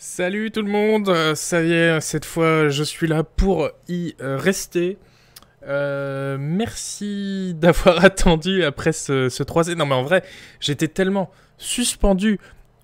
Salut tout le monde, euh, ça y est, cette fois je suis là pour y euh, rester. Euh, merci d'avoir attendu après ce, ce 3 Non mais en vrai, j'étais tellement suspendu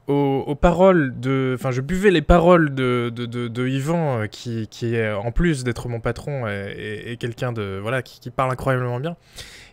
aux, paroles de... Enfin, je buvais les paroles de, de, de, Yvan, qui, qui est, en plus d'être mon patron, et, et- et quelqu'un de... Voilà, qui, qui parle incroyablement bien.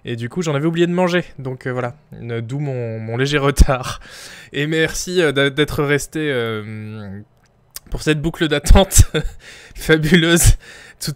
Et du coup, j'en avais oublié de manger. Donc euh, voilà, d'où mon, léger retard. Et merci euh, d'être resté euh, pour cette boucle d'attente fabuleuse.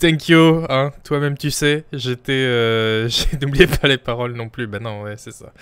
You, hein. Toi-même, tu sais. J'étais, n'oubliez pas les paroles non plus. Bah non, ouais, c'est ça.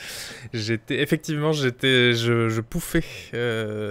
J'étais, effectivement, j'étais, je, je pouffais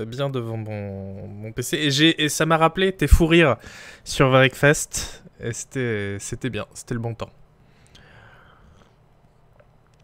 bien devant mon, mon PC et ça m'a rappelé tes fous rires sur Varicfest. Et c'était bien. C'était le bon temps.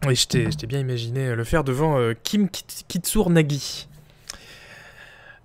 Oui, je t'ai bien imaginé le faire devant euh, Kim Kit- Kitsur Nagi.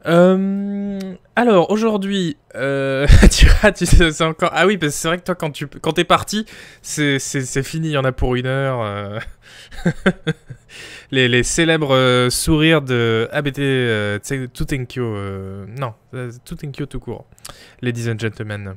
Euh, alors aujourd'hui, euh, tu tu c'est encore. Ah oui, parce que c'est vrai que toi, quand tu quand t'es parti, c'est fini. Il y en a pour une heure. euh. les, les célèbres euh, sourires de ABT euh, Tutenkyo. euh, non, euh, Tutenkyo tout court. Ladies and gentlemen.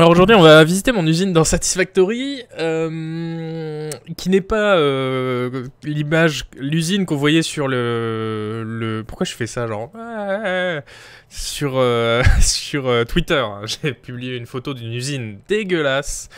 Alors aujourd'hui, on va visiter mon usine dans Satisfactory, euh, qui n'est pas euh, l'image, l'usine qu'on voyait sur le. Pourquoi je fais ça, genre euh, sur Twitter. J'ai publié une photo d'une usine dégueulasse,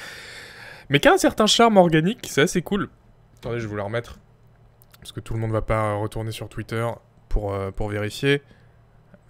mais qui a un certain charme organique. C'est assez cool. Attendez, je vais vous la remettre parce que tout le monde va pas retourner sur Twitter pour pour vérifier.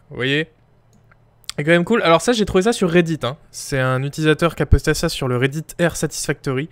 Vous voyez? C'est quand même cool. Alors ça, j'ai trouvé ça sur Reddit. hein. C'est un utilisateur qui a posté ça sur le Reddit Air Satisfactory.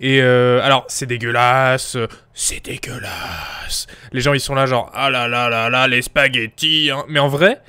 Et euh, alors, c'est dégueulasse. euh, C'est dégueulasse. Les gens, ils sont là genre, ah là là là là, les spaghettis. hein. Mais en vrai,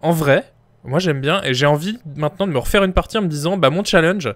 en vrai, moi j'aime bien. Et j'ai envie maintenant de me refaire une partie en me disant, bah mon challenge,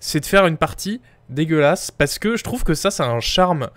c'est de faire une partie dégueulasse. Parce que je trouve que ça, c'est un charme...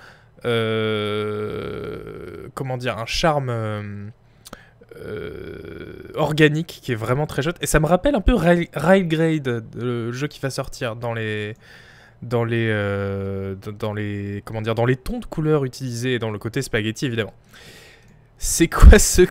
euh, comment dire Un charme... euh, organique qui est vraiment très chouette. Et ça me rappelle un peu Rail- Railgrade le jeu qui va sortir dans les dans les euh, dans- les comment dire dans les tons de couleurs utilisés et dans le côté spaghetti évidemment. C'est quoi ce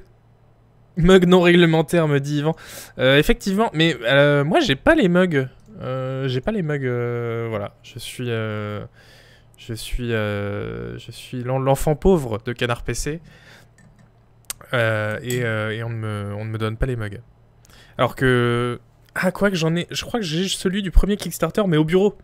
mug non réglementaire me dit Yvan. Euh, effectivement mais moi j'ai pas les mugs. J'ai pas les mugs voilà. Je suis je suis je suis l'en- l'enfant pauvre de Canard PC euh, et, euh, on, ne me, on ne me donne pas les mugs. Alors que. Ah, quoi que j'en ai. Je crois que j'ai celui du premier Kickstarter, mais au bureau.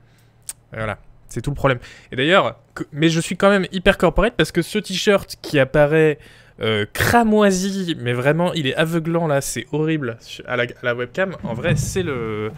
Voilà, c'est tout le problème. Et d'ailleurs, mais je suis quand même hyper corporate parce que ce t-shirt qui apparaît euh, cramoisi, mais vraiment, il est aveuglant là, c'est horrible su- à la, à la webcam. En vrai, c'est le.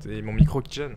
C'est mon micro qui gêne.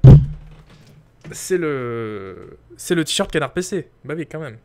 C'est le. C'est le t-shirt Canard PC. Bah oui, quand même.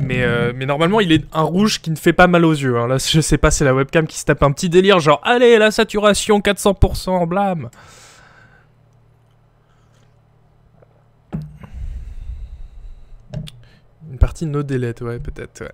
Mais, euh, mais normalement, il est un rouge qui ne fait pas mal aux yeux. hein. Là, je sais pas, c'est la webcam qui se tape un petit délire, genre allez, la saturation 400%, blâme. Une partie no delete, ouais, peut-être. ouais.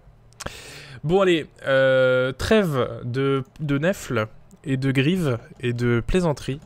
Bon, allez, euh, trêve de, de nefle et de grive et de plaisanterie.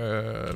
Euh,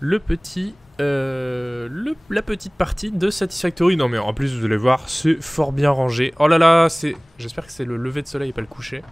le petit euh, la petite partie de Satisfactory. Non mais en plus vous allez voir, c'est fort bien rangé. Oh là là, c'est. J'espère que c'est le lever de soleil et pas le coucher.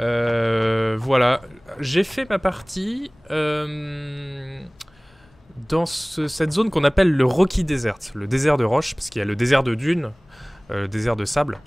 Euh, voilà, j'ai fait ma partie euh, dans ce- cette zone qu'on appelle le Rocky Desert, le désert de roche, parce qu'il y a le désert de dunes, le désert de sable.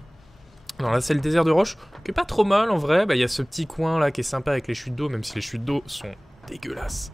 Non là c'est le désert de roche, qui est pas trop mal en vrai. Bah, Il y a ce petit coin là qui est sympa avec les chutes d'eau, même si les chutes d'eau sont dégueulasses.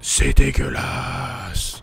C'est dégueulasse.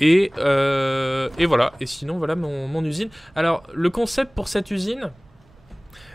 Et, euh, et voilà. Et sinon, voilà mon, usine. Alors, le concept pour cette usine,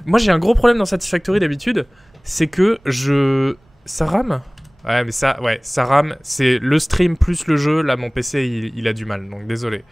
moi j'ai un gros problème dans Satisfactory d'habitude, c'est que je. Ça rame Ouais, mais ça, ouais, ça rame. C'est le stream plus le jeu. Là, mon PC, il, il a du mal, donc désolé.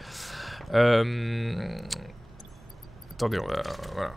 Euh... Attendez, on va. Voilà.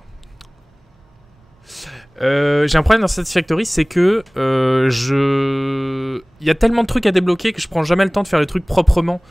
Euh, j'ai un problème dans Satisfactory, c'est que euh, je. Il y a tellement de trucs à débloquer que je prends jamais le temps de faire les trucs proprement.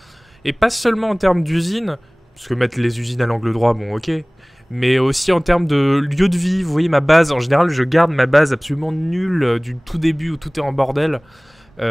Et pas seulement en termes d'usine, parce que mettre les usines à l'angle droit, bon, ok. Mais aussi en termes de lieu de vie. Vous voyez, ma base, en général, je garde ma base absolument nulle euh, du tout début où tout est en bordel tout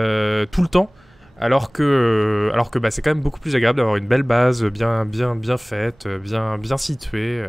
le temps. Alors que, alors que bah, c'est quand même beaucoup plus agréable d'avoir une belle base bien, bien, bien faite, bien, bien située.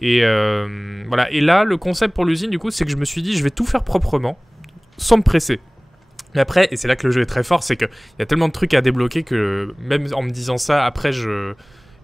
Et voilà. Et là, le concept pour l'usine, du coup, c'est que je me suis dit, je vais tout faire proprement, sans me presser. Mais après, et c'est là que le jeu est très fort, c'est qu'il y a tellement de trucs à débloquer que même en me disant ça, après, je,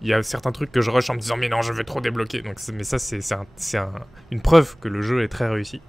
il y a certains trucs que je rush en me disant mais non, je vais trop débloquer. Donc, mais ça, c'est un, une preuve que le jeu est très réussi.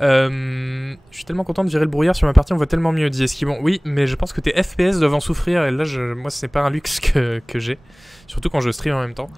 Euh, je suis tellement content de virer le brouillard sur ma partie, on voit tellement mieux, dit Esquimon. Oui, mais je pense que tes FPS doivent en souffrir, et là, je, moi, c'est pas un luxe que, que j'ai. Surtout quand je stream en même temps.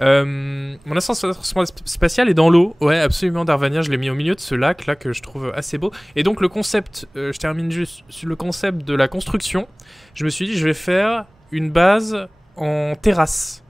Euh, mon ascenseur spatial est dans l'eau. Ouais, absolument, Darvania. Je l'ai mis au milieu de ce lac là que je trouve assez beau. Et donc, le concept, euh, je termine juste sur le concept de la construction. Je me suis dit, je vais faire une base en terrasse.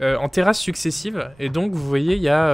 Euh, en terrasse successive. Et donc, vous voyez, il y a.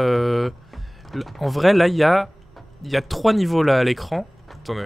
en vrai, là, il y a, il y a trois niveaux là à l'écran. Attendez.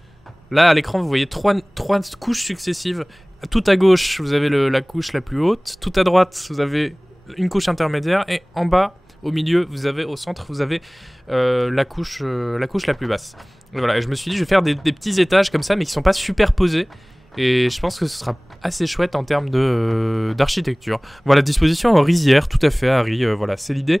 Là, à l'écran, vous voyez trois, trois couches successives. Tout à gauche, vous avez la couche la plus haute. Tout à droite, vous avez une couche intermédiaire et en bas, au milieu, vous avez au centre, vous avez euh, la, couche, euh, la couche la plus basse. voilà, et je me suis dit, je vais faire des, petits étages comme ça, mais qui sont pas superposés. Et je pense que ce sera assez chouette en termes de d'architecture. Voilà, disposition en rizière, tout à fait, Harry. Euh, voilà, c'est l'idée.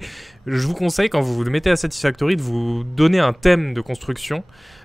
Je vous conseille, quand vous vous mettez à Satisfactory, de vous donner un thème de construction.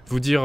Vous dire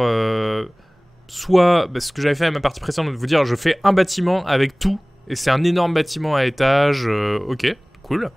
soit bah, ce que j'avais fait à ma partie précédente, de vous dire je fais un bâtiment avec tout, et c'est un énorme bâtiment à étage, ok, cool.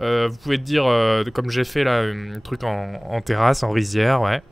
Euh, vous pouvez dire, euh, comme j'ai fait là, un truc en, terrasse, en rizière, ouais.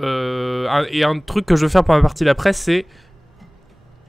Euh, et un truc que je veux faire pour ma partie d'après, c'est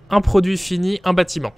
un produit fini, un bâtiment.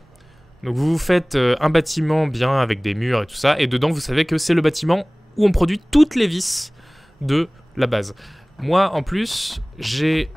Donc vous vous faites un bâtiment bien avec des murs et tout ça, et dedans vous savez que c'est le bâtiment où on produit toutes les vis de la base. Moi, en plus, j'ai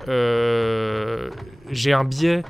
j'ai un biais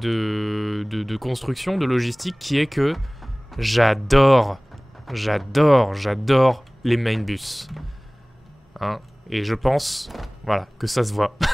de, construction, de logistique, qui est que J'adore, j'adore, j'adore les main bus. Hein Et je pense, voilà, que ça se voit.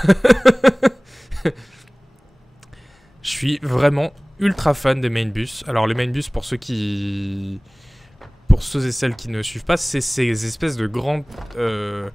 Je suis vraiment ultra fan des main bus. Alors les main bus, pour ceux qui... Pour ceux et celles qui ne suivent pas, c'est ces espèces de grands euh,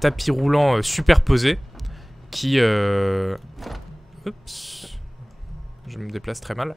tapis roulants euh, superposés qui... Euh... Oups. Je me déplace très mal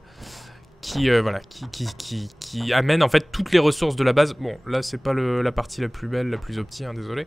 qui, euh, voilà, qui, qui, qui, amène en fait toutes les ressources de la base. Bon, là c'est pas la partie la plus belle, la plus optique, hein, désolé.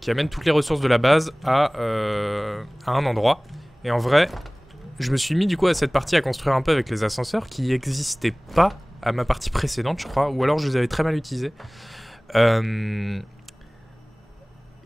Qui amène toutes les ressources de la base à, à un endroit. Et en vrai, je me suis mis du coup à cette partie à construire un peu avec les ascenseurs qui n'existaient pas à ma partie précédente, je crois. Ou alors je les avais très mal utilisés. Euh...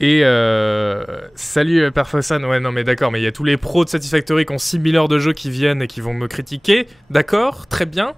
Et euh, salut Perfosan, ouais non mais d'accord, mais il y a tous les pros de Satisfactory qui ont 6000 heures de jeu qui viennent et qui vont me critiquer. D'accord, très bien.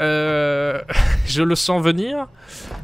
Euh, je le sens venir.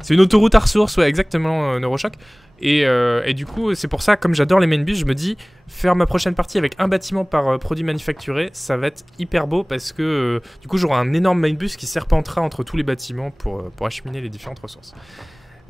C'est une autoroute à ressources, ouais exactement euh, Neuroshock. Et, et, du coup, c'est pour ça, comme j'adore les main bus, je me dis, faire ma prochaine partie avec un bâtiment par produit manufacturé, ça va être hyper beau parce que du coup, j'aurai un énorme main bus qui serpentera entre tous les bâtiments pour, pour acheminer les différentes ressources.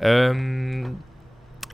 Euh,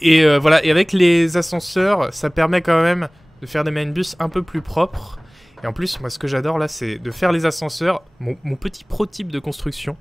et euh, voilà, et avec les ascenseurs, ça permet quand même de faire des main bus un peu plus propres. Et en plus, moi, ce que j'adore là, c'est de faire les ascenseurs, mon, petit pro type de construction,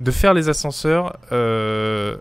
de faire les ascenseurs, euh,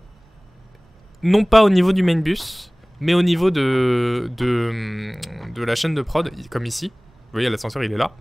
non pas au niveau du main bus, mais au niveau de, de, la chaîne de prod, comme ici. Vous voyez, l'ascenseur, il est là.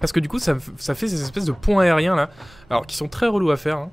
Parce que du coup, ça, ça, fait ces espèces de ponts aériens là, alors qui sont très relous à faire, hein.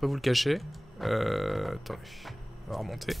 pas vous le cacher. Euh, attendez va remonter.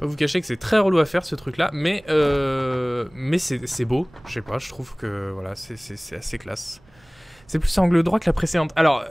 Pas vous cacher que c'est très relou à faire ce truc là, mais, euh, mais c'est beau, je sais pas, je trouve que voilà, c'est assez classe. C'est plus angle droit que la précédente. Alors,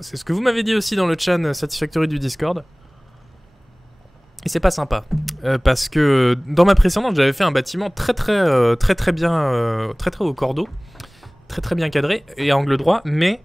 c'est ce que vous m'avez dit aussi dans le chat Satisfactory du Discord. Et c'est pas sympa. Euh, parce que dans ma précédente, j'avais fait un bâtiment très très euh, très très bien, très très au cordeau. Très très bien cadré et angle droit, mais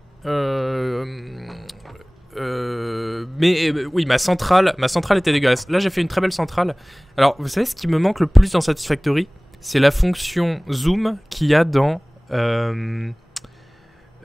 euh, mais euh, oui, ma centrale, ma centrale était dégueulasse. Là, j'ai fait une très belle centrale. Alors, vous savez, ce qui me manque le plus dans Satisfactory, c'est la fonction zoom qu'il y a dans euh,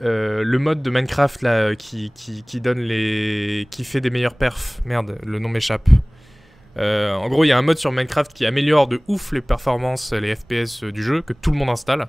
le mode de Minecraft là, qui, qui, donne les, qui fait des meilleurs perfs. Merde, le nom m'échappe. en gros, il y a un mode sur Minecraft qui améliore de ouf les performances, les FPS du jeu, que tout le monde installe.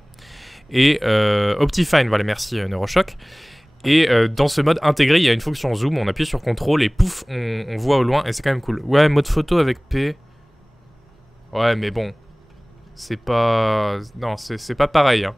Et Optifine, voilà, merci Neuroshock. Et euh, dans ce mode intégré, il y a une fonction zoom, on appuie sur CTRL et pouf, on, voit au loin et c'est quand même cool. Ouais, mode photo avec P. Ouais, mais bon. C'est pas... Non, c'est pas pareil. Hein.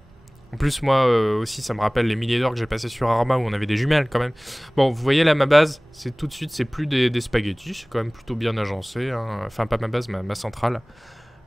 En plus, moi euh, aussi, ça me rappelle les milliers d'heures que j'ai passé sur Arma où on avait des jumelles quand même. Bon, vous voyez là, ma base, c'est tout de suite, c'est plus des, spaghettis. C'est quand même plutôt bien agencé. Hein. Enfin, pas ma base, ma, centrale.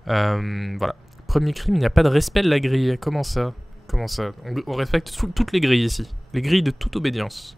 Euh, voilà. Premier crime, il n'y a pas de respect de la grille. Comment ça? Comment ça on, respecte toutes les grilles ici. Les grilles de toute obédience.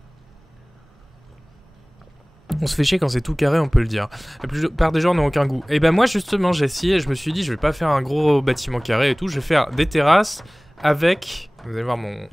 On se fait chier quand c'est tout carré, on peut le dire. La plupart des gens n'ont aucun goût. Et ben moi justement j'ai essayé, je me suis dit je vais pas faire un gros bâtiment carré et tout, je vais faire des terrasses avec... Vous allez voir mon... Euh,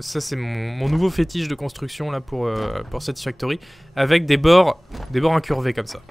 ça c'est mon, nouveau fétiche de construction là pour, euh, pour Satisfactory. Avec des bords, des bords incurvés comme ça.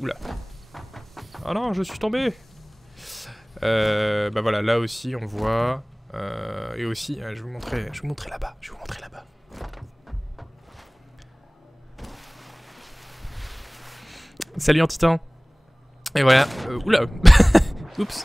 Oula. Ah non, je suis tombé Bah voilà, là aussi on voit... Euh, et aussi, je vais vous montrer, je vous montrer là-bas, je vais vous montrer là-bas. Salut Antitan Et voilà, euh, oula Oups,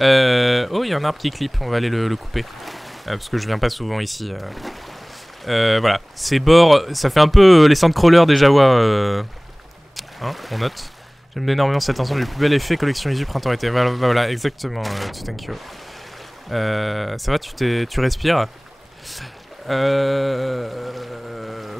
euh, Oh, il y a un arbre qui clip, on va aller le, couper. Euh, parce que je viens pas souvent ici. voilà, ces bords, ça fait un peu les sandcrawlers des Jawa. Hein, on note. J'aime énormément cet ensemble, le plus bel effet collection ISU printemps-été. Voilà, voilà, exactement, thank you. ça va, tu, tu respires?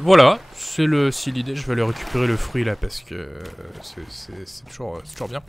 Voilà, c'est le l'idée, je vais aller récupérer le fruit là parce que c'est toujours, toujours bien.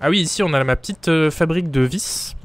Ah oui, ici on a ma petite euh, fabrique de vis.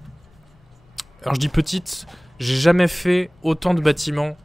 Alors je dis petite, j'ai jamais fait autant de bâtiments.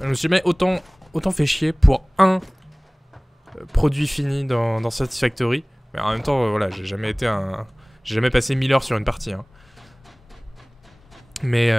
Je me suis jamais autant, autant fait chier pour un euh, produit fini dans, Satisfactory. Mais en même temps, euh, voilà, j'ai jamais été un... J'ai jamais passé 1000 heures sur une partie. Hein. Mais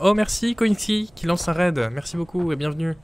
Oh merci Coincy qui lance un raid. Merci beaucoup et bienvenue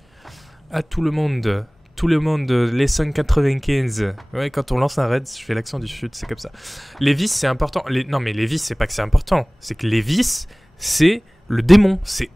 à tout le monde. Tout le monde, les 195. Ouais, quand on lance un raid, je fais l'accent du sud, c'est comme ça. Les vis, c'est important. Les... Non, mais les vis, c'est pas que c'est important. C'est que les vis, c'est le démon. C'est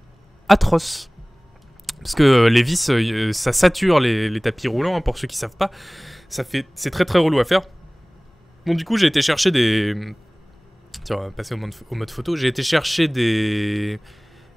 atroce. Parce que euh, les vis, euh, ça sature les, tapis roulants, hein, pour ceux qui savent pas. Ça fait... C'est très très relou à faire. Bon, du coup, j'ai été chercher des... Tiens, on va passer au mode photo. J'ai été chercher des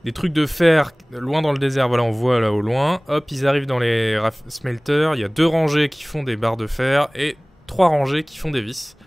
des trucs de fer loin dans le désert. Voilà, on voit là au loin. Hop, ils arrivent dans les smelters. Il y a deux rangées qui font des barres de fer et trois rangées qui font des vis.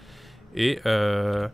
Et, euh,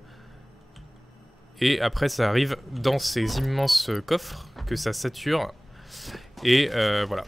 et après, ça arrive dans ces immenses coffres que ça sature. Et euh, voilà,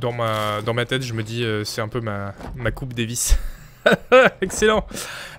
dans ma, dans ma tête, je me dis, euh, c'est un peu ma, ma coupe des vis. Excellent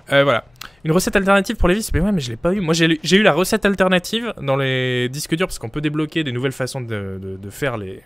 Voilà. Une recette alternative pour les vis Mais ouais, mais je l'ai pas eu. Moi, j'ai eu la recette alternative dans les disques durs parce qu'on peut débloquer des nouvelles façons de, faire les,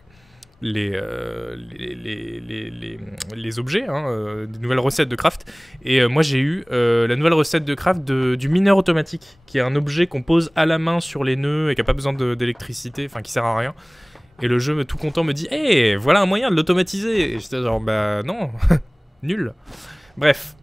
euh, les, les, les, les, objets, hein, euh, des nouvelles recettes de craft. Et euh, moi, j'ai eu la nouvelle recette de craft du mineur automatique, qui est un objet qu'on pose à la main sur les nœuds et qui n'a pas besoin d'électricité, enfin qui sert à rien. Et le jeu, tout content, me dit Hé, voilà un moyen de l'automatiser Et j'étais genre Bah non, nul. Bref,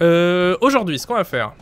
euh, aujourd'hui, ce qu'on va faire...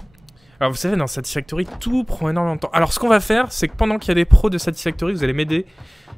Alors vous savez, dans Satisfactory, tout prend énormément de temps. Alors ce qu'on va faire, c'est que pendant qu'il y a des pros de Satisfactory, vous allez m'aider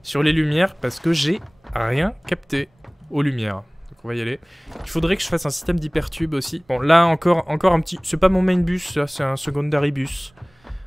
sur les lumières, parce que j'ai rien capté aux lumières. Donc on va y aller. Il faudrait que je fasse un système d'hypertube aussi. Bon, là, encore, encore un petit... C'est pas mon main bus, c'est un secondary bus.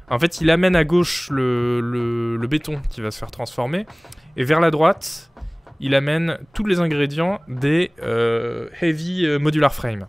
En fait, il amène à gauche le, le, béton qui va se faire transformer. Et vers la droite, il amène tous les ingrédients des euh, Heavy euh, Modular Frame.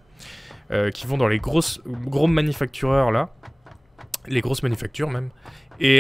Euh, qui vont dans les grosses, gros manufactureurs là. Les grosses manufactures même. Et,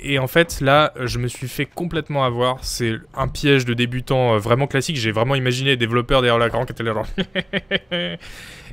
et, en fait, là, je me suis fait complètement avoir. C'est un piège de débutant vraiment classique. J'ai vraiment imaginé les développeurs derrière qui étaient là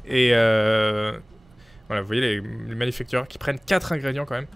et voilà, vous voyez les, les, manufacturiers qui prennent 4 ingrédients quand même.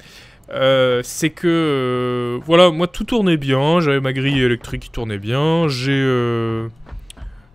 C'est que, voilà, moi tout tournait bien. J'avais ma grille électrique qui tournait bien. J'ai...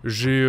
j'ai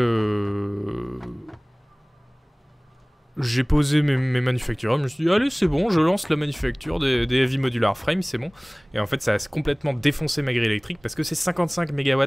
j'ai posé mes, manufactures, je me suis dit, allez, c'est bon, je lance la manufacture des, Heavy Modular Frame, c'est bon. Et en fait, ça a complètement défoncé ma grille électrique parce que c'est 55 MW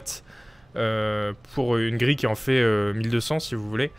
euh, pour une grille qui en fait 1200 euh, si vous voulez,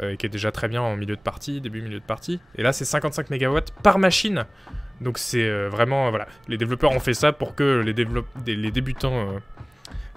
euh, et qui est déjà très bien en milieu de partie, début milieu de partie. Et là, c'est 55 MW par machine. Donc c'est vraiment, voilà, les développeurs ont fait ça pour que les, les débutants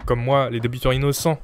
comme moi, les débutants innocents,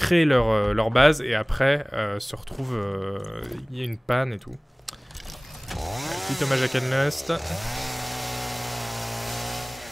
créer leur, euh, leur base et après euh, se retrouve euh, il y a une panne et tout. Petit hommage à Canlust.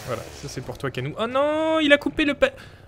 Voilà, ça c'est pour toi Canou. Oh non, il a coupé le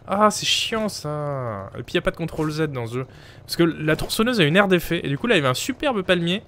Ah, c'est chiant ça. Et puis il n'y a pas de contrôle Z dans ce jeu. Parce que la tronçonneuse a une aire d'effet. Et du coup là, il y avait un superbe palmier.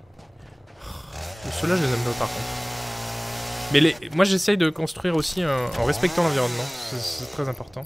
Ceux-là, je les aime pas par contre. Mais moi, j'essaye de construire aussi en respectant l'environnement. C'est très important.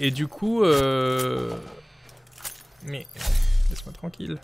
Et du coup... Euh... Mais... Laisse-moi tranquille.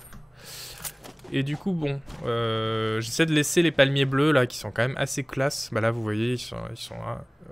Et du coup, bon, euh, j'essaie de laisser les palmiers bleus là qui sont quand même assez classe. Bah là, vous voyez, ils sont, ils sont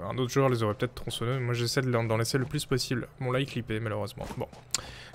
Un autre joueur les aurait peut-être tronçonnés. Moi, j'essaie d'en laisser le plus possible. Bon, là, il clippé, malheureusement. Bon.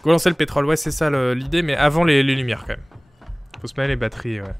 Go lancer le pétrole, ouais, c'est ça l'idée, mais avant les, les, lumières quand même. Faut se mettre les batteries, ouais.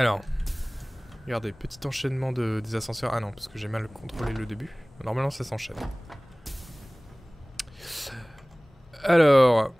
Alors. Regardez, petit enchaînement de, des ascenseurs. Ah non, parce que j'ai mal contrôlé le début. Normalement, ça s'enchaîne. Alors...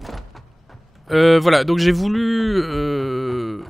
Euh, voilà, donc j'ai voulu euh,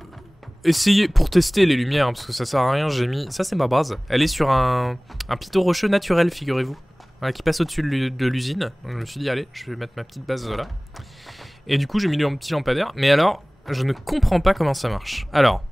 essayer, pour tester les lumières, hein, parce que ça sert à rien, j'ai mis... Ça, c'est ma base. Elle est sur un, un pitot rocheux naturel, figurez-vous. Qui passe au-dessus de l'usine. Je me suis dit, allez, je vais mettre ma petite base là. Et du coup, j'ai mis mon petit lampadaire. Mais alors, je ne comprends pas comment ça marche. Alors,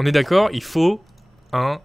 on est d'accord, il faut un...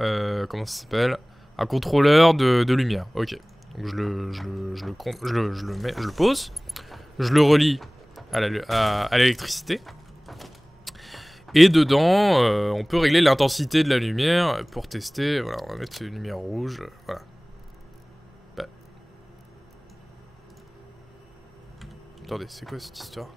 Euh, comment ça s'appelle Un contrôleur de, lumière. Ok. Donc je le, je le, je le, je le, je le pose. Je le relie à l'électricité. Et dedans, euh, on peut régler l'intensité de la lumière pour tester. Voilà, on va mettre une lumière rouge. Voilà. Bah. Attendez, c'est quoi cette histoire?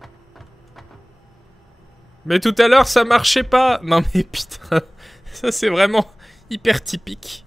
Mais tout à l'heure, ça marchait pas Non mais putain, ça c'est vraiment hyper typique.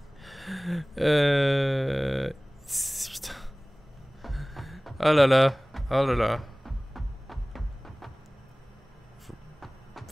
Euh... Putain. Oh là là, oh là là.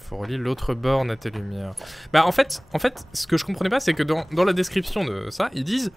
faut relier l'autre borne à tes lumières. Bah en fait, en fait, ce que je comprenais pas, c'est que dans, la description de ça, ils disent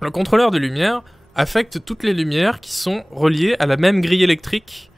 le contrôleur de lumière affecte toutes les lumières qui sont reliées à la même grille électrique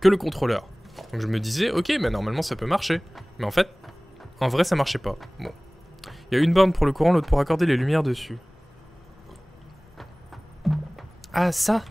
que le contrôleur. Donc je me disais, ok, mais normalement ça peut marcher. Mais en fait, en vrai ça marchait pas. Bon. Il y a une borne pour le courant, l'autre pour accorder les lumières dessus. Ah, ça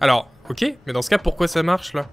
Alors, ok, mais dans ce cas, pourquoi ça marche, là?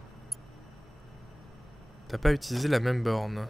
T'as pas utilisé la même borne.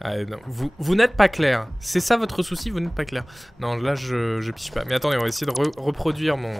Ah, vous, vous n'êtes pas clair. C'est ça votre souci, vous n'êtes pas clair. Non, là, je, je piche pas. Mais attendez, on va essayer de reproduire mon...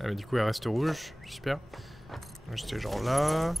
Ah, mais du coup, elle reste rouge. Super. J'étais genre là.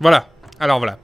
Voilà. Alors, voilà.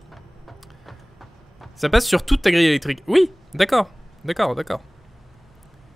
Ça passe sur toute ta grille électrique. Oui, d'accord. D'accord, d'accord.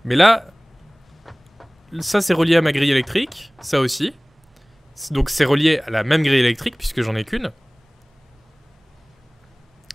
Mais là, ça c'est relié à ma grille électrique, ça aussi. Donc c'est relié à la même grille électrique puisque j'en ai qu'une.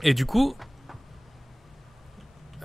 Et du coup...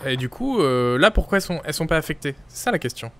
Et du coup, euh, là pourquoi elles sont, elles sont pas affectées? C'est ça la question.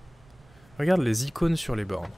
Regarde les icônes sur les bornes.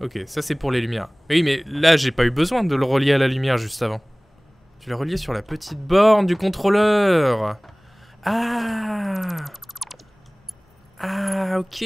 Ok, ça c'est pour les lumières. Oui, mais là j'ai pas eu besoin de le relier à la lumière juste avant. Tu l'as relié sur la petite borne du contrôleur. Ah ah, ok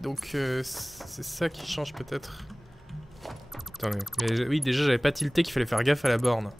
Donc, euh, c'est ça qui change peut-être. Attendez, mais oui, déjà, j'avais pas tilté qu'il fallait faire gaffe à la borne.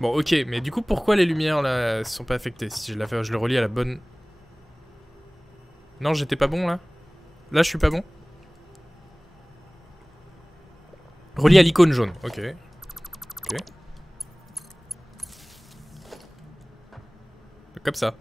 Bon, ok, mais du coup, pourquoi les lumières, là, sont pas affectées Si je, la fais, je le relie à la bonne... Non, j'étais pas bon, là Là, je suis pas bon Relié à l'icône jaune, ok. Ok. Comme ça.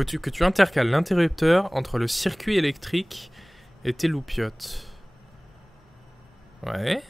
Faut que tu intercales l'interrupteur entre le circuit électrique et tes loupiottes. Ouais.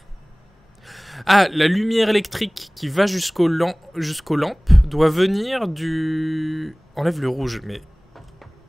Ah, la lumière électrique qui va jusqu'aux jusqu'aux lampes doit venir du... Enlève le rouge, mais...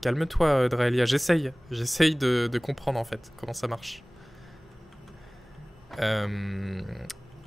Calme-toi, Draelia, j'essaye. J'essaye de, comprendre, en fait, comment ça marche. Euh,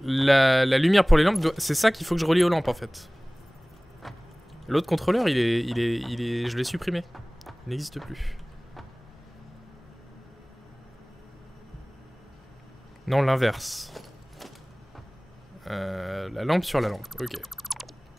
la, la, lumière pour les lampes, c'est ça qu'il faut que je relie aux lampes, en fait. L'autre contrôleur, il est, je l'ai supprimé. Il n'existe plus. Non, l'inverse. Euh, la lampe sur la lampe, ok.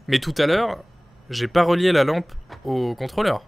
Mais tout à l'heure, j'ai pas relié la lampe au contrôleur.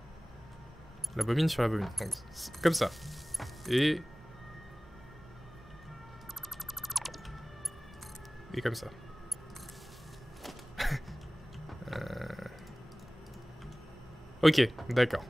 La bobine sur la bobine. Donc, comme ça. Et... Et comme ça. euh... Ok, d'accord.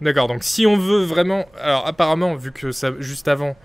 D'accord, donc si on veut vraiment... Alors apparemment, vu que juste avant,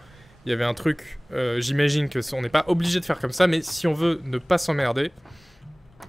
il y avait un truc, euh, j'imagine que on n'est pas obligé de faire comme ça, mais si on veut ne pas s'emmerder,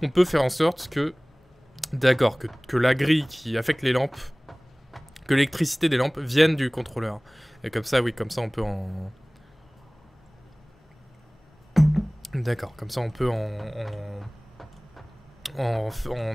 on peut faire en sorte que... D'accord, que, la grille qui affecte les lampes, que l'électricité des lampes vienne du contrôleur. Et comme ça, oui, comme ça on peut en... D'accord, comme ça on peut en,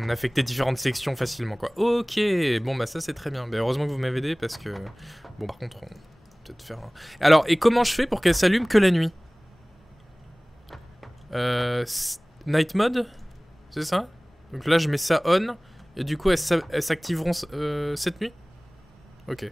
affecter différentes sections facilement, quoi. Ok, bon, bah ça c'est très bien. Mais heureusement que vous m'avez aidé parce que... Bon, par contre, on peut-être faire un... Alors, et comment je fais pour qu'elle s'allume que la nuit? Euh, Night mode C'est ça? Donc là, je mets ça on. Et du coup, elles s'activeront euh, cette nuit? Ok.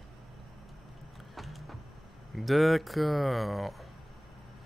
D'accord.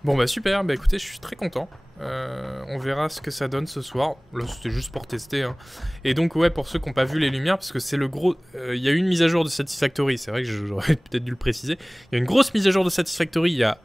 Bon bah super, bah écoutez, je suis très content. Euh, on verra ce que ça donne ce soir. Là, c'était juste pour tester. Hein. Et donc, ouais, pour ceux qui n'ont pas vu les lumières, parce que c'est le gros... Euh, il y a eu une mise à jour de Satisfactory, c'est vrai que j'aurais peut-être dû le préciser. Il y a une grosse mise à jour de Satisfactory il y a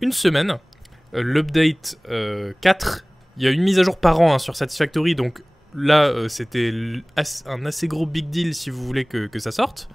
une semaine. Euh, l'update 4. Il y a une mise à jour par an hein, sur Satisfactory, donc là, c'était un assez gros big deal si vous voulez que, ça sorte.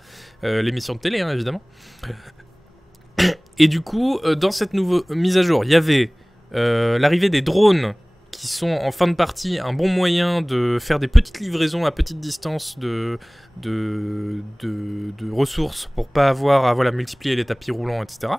L'émission de télé, hein, évidemment. Et du coup, dans cette nouvelle mise à jour, il y avait l'arrivée des drones qui sont en fin de partie un bon moyen de faire des petites livraisons à petite distance de, de, de, ressources pour pas avoir à voilà, multiplier les tapis roulants, etc.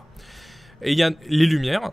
Et il y a les lumières.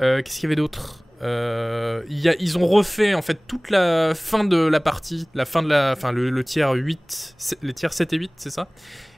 Euh, qu'est-ce qu'il y avait d'autre? Euh, ils ont refait en fait toute la fin de la partie, la fin de la, enfin le, le tiers 8, les tiers 7 et 8, c'est ça?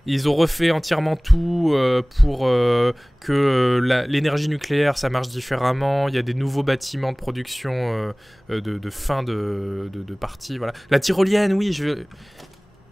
Ils ont refait entièrement tout euh, pour euh, que euh, l'énergie nucléaire, ça marche différemment. Il y a des nouveaux bâtiments de production de, fin de, partie. Voilà. La tyrolienne, oui, je vais,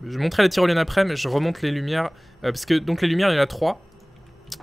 je montrer la tyrolienne après, mais je remonte les lumières. parce que donc les lumières, il y en a trois.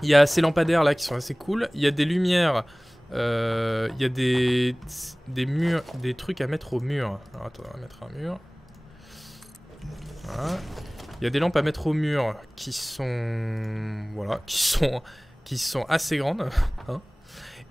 Il y a ces lampadaires là qui sont assez cool. Il y a des lumières... il y a des, des murs, des trucs à mettre au mur. Alors attends, on va mettre un mur. Voilà. Il y a des lampes à mettre au mur qui sont... Voilà, qui sont, qui sont assez grandes. Hein.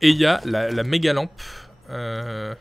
Et il y a la, méga lampe. Euh,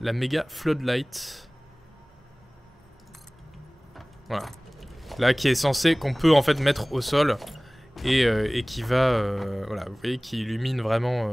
la méga floodlight. Voilà. Là, qui est censé, qu'on peut en fait mettre au sol. Et, euh, et qui va, euh, voilà, vous voyez, qui illumine vraiment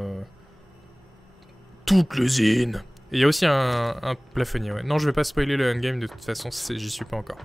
toute l'usine. Et il y a aussi un, un plafonnier, ouais. Non, je vais pas spoiler le endgame, de toute façon, j'y suis pas encore.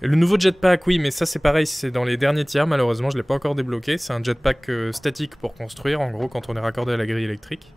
Le nouveau jetpack, oui, mais ça c'est pareil, c'est dans les derniers tiers, malheureusement, je l'ai pas encore débloqué. C'est un jetpack euh, statique pour construire, en gros, quand on est raccordé à la grille électrique.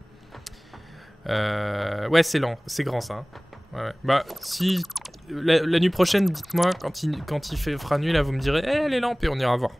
Euh, ouais, c'est lent, c'est grand ça. Hein. Bah, si... La, nuit prochaine, dites-moi, quand il, quand il fera nuit, là, vous me direz, eh, les lampes, et on ira voir.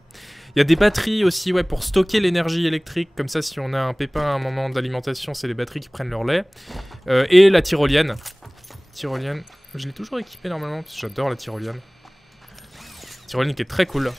Il y a des batteries aussi, ouais, pour stocker l'énergie électrique, comme ça, si on a un pépin à un moment d'alimentation, c'est les batteries qui prennent leur lait. Euh, et la tyrolienne. Tyrolienne, je l'ai toujours équipée normalement, parce que j'adore la tyrolienne. Tyrolienne qui est très cool.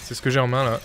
C'est ce que j'ai en main là.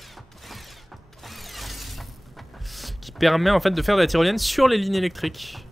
Qui permet en fait de faire de la tyrolienne sur les lignes électriques.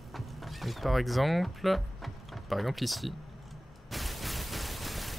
Par exemple... Par exemple ici.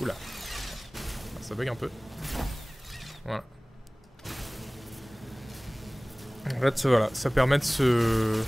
Oula. Ça bug un peu. Voilà. En fait, voilà, ça permet de se,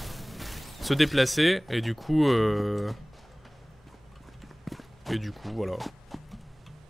se déplacer et du coup, euh... et du coup, voilà.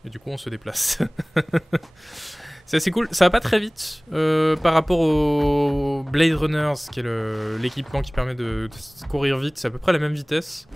Et du coup, on se déplace. c'est assez cool. Ça va pas très vite euh, par rapport au Blade Runners, qui est l'équipement qui permet de, courir vite. C'est à peu près la même vitesse.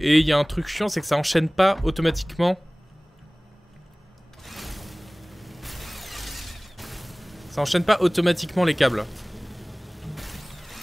Et il y a un truc chiant, c'est que ça enchaîne pas automatiquement. Ça enchaîne pas automatiquement les câbles.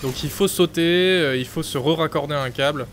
Donc il faut sauter, euh, il faut se re-raccorder à un câble.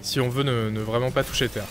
Si on veut ne vraiment pas toucher terre.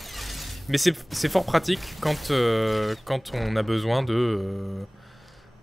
Mais c'est fort pratique quand, euh, quand on a besoin de, euh,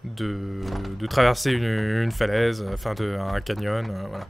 de, de, traverser une, falaise, enfin de, un canyon, euh, voilà.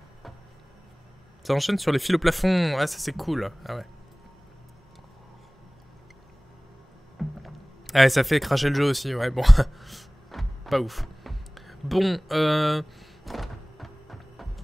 Ça enchaîne sur les fils au plafond, ah ça c'est cool, ah ouais. Ah ça fait cracher le jeu aussi, ouais bon. Pas ouf. Bon, euh...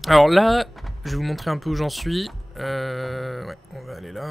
Alors là, je vais vous montrer un peu où j'en suis. Euh... Ouais, on va aller là...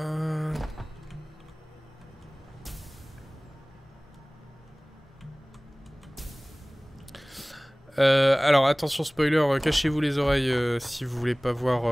Euh, alors attention spoiler, euh, cachez-vous les oreilles euh, si vous voulez pas voir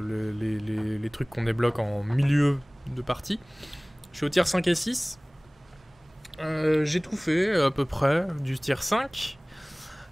les, trucs qu'on débloque en milieu de partie. Je suis au tiers 5 et 6. Euh, j'ai tout fait, à peu près, du tier 5.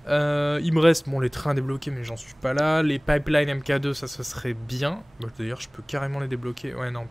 Euh, il me reste, bon, les trains débloqués, mais j'en suis pas là. Les pipelines MK2, ça, ça serait bien. Bah, D'ailleurs, je peux carrément les débloquer. Ouais, non,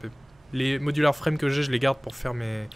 les modular frames que j'ai, je les garde pour faire mes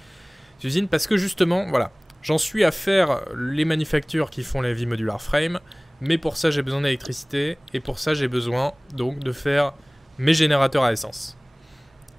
usines. Parce que, justement, voilà, j'en suis à faire les manufactures qui font la vie modular frame. Mais pour ça, j'ai besoin d'électricité. Et pour ça, j'ai besoin, donc, de faire mes générateurs à essence.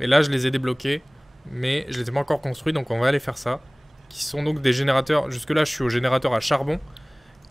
Et là, je les ai débloqués. Mais je les ai pas encore construits, donc on va aller faire ça. Qui sont donc des générateurs... Jusque-là, je suis au générateur à charbon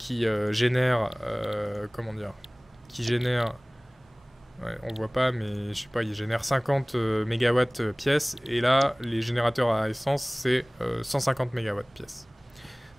qui euh, génère, euh, comment dire, qui génère, ouais, on voit pas, mais je sais pas, il génère 50 euh, mégawatts pièce, et là, les générateurs à essence, c'est 150 mégawatts pièce.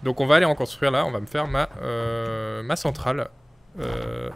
Donc on va aller en construire là, on va me faire ma, ma centrale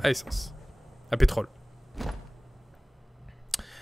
à essence, à pétrole.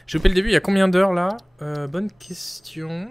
J'ai oublié le début, il y a combien d'heures là? Bonne question.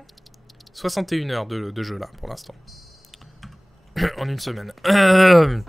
61 heures de, jeu là pour l'instant. en une semaine.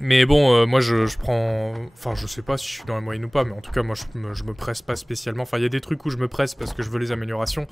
mais bon, euh, moi je, prends... Enfin, je sais pas si je suis dans la moyenne ou pas, mais en tout cas, moi je je me presse pas spécialement. Enfin, il y a des trucs où je me presse parce que je veux les améliorations.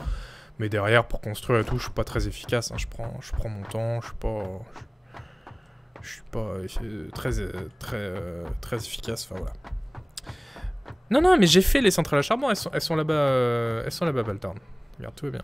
Mais derrière, pour construire et tout, je suis pas très efficace. Hein. Je, prends, je prends mon temps, je suis pas... Je, suis pas euh, très, très, très efficace, enfin voilà. Non, non, mais j'ai fait les centrales à charbon, elles sont, elles sont là-bas, euh, elles sont là-bas, Baltarn. Regarde, tout va bien.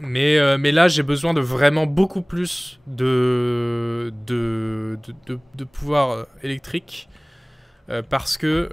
Mais, euh, mais là, j'ai besoin de vraiment beaucoup plus de, de, de, pouvoir euh, électrique. Euh, parce que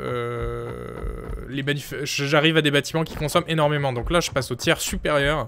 j'arrive à des bâtiments qui consomment énormément. Donc là, je passe au tiers supérieur.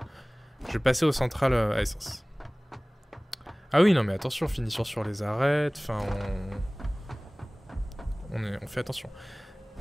Je vais passer aux centrales à essence. Ah oui, non, mais attention, finition sur les arêtes. Enfin, on... Fait attention.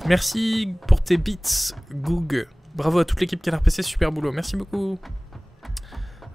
Merci pour tes bits, Goog. Bravo à toute l'équipe Canard PC, super boulot. Merci beaucoup.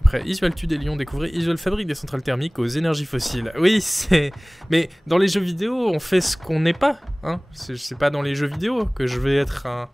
Après, Isuel tue des lions, découvrez Isuel fabrique des centrales thermiques aux énergies fossiles. Oui, c'est... Mais dans les jeux vidéo, on fait ce qu'on n'est pas. Hein c'est pas dans les jeux vidéo que je vais être un,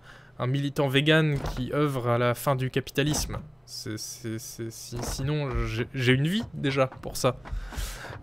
militant vegan qui œuvre à la fin du capitalisme. sinon, j'ai une vie déjà pour ça.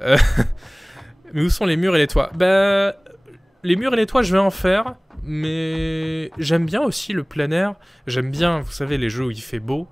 Euh, mais où sont les murs et les toits? Bah... Les murs et les toits, je vais en faire, mais j'aime bien aussi le plein air. J'aime bien, vous savez, les jeux où il fait beau,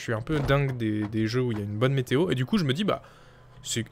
suis un peu dingue des, jeux où il y a une bonne météo. Et du coup, je me dis, bah,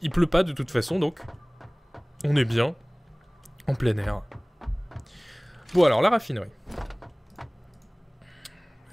il pleut pas de toute façon, donc on est bien en plein air. Bon, alors, la raffinerie.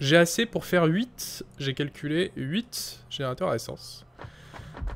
J'ai assez pour faire 8, j'ai calculé 8 générateurs à essence.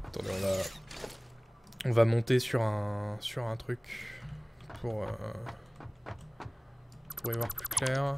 Attendez, on va, on va monter sur un, sur un truc pour, euh, pour y voir plus clair.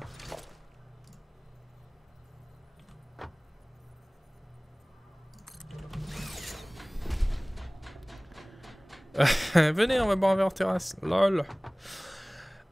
Venez, on va boire un verre en terrasse. Lol.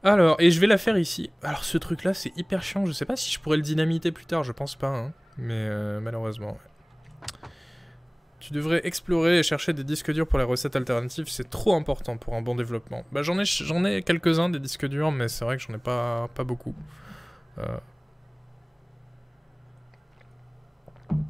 Alors, et je vais la faire ici. Alors, ce truc-là, c'est hyper chiant. Je sais pas si je pourrais le dynamiter plus tard. Je pense pas, hein. Mais euh, malheureusement, Tu devrais explorer et chercher des disques durs pour les recettes alternatives. C'est trop important pour un bon développement. Bah, j'en ai, ai quelques-uns des disques durs, mais c'est vrai que j'en ai pas, pas beaucoup. Euh,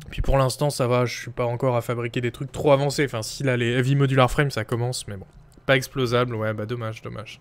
Puis pour l'instant, ça va, je suis pas encore à fabriquer des trucs trop avancés. Enfin, si là, les heavy modular frame, ça commence, mais bon. Pas explosable, ouais, bah dommage, dommage.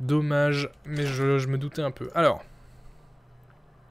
Dommage, mais je, me doutais un peu. Alors.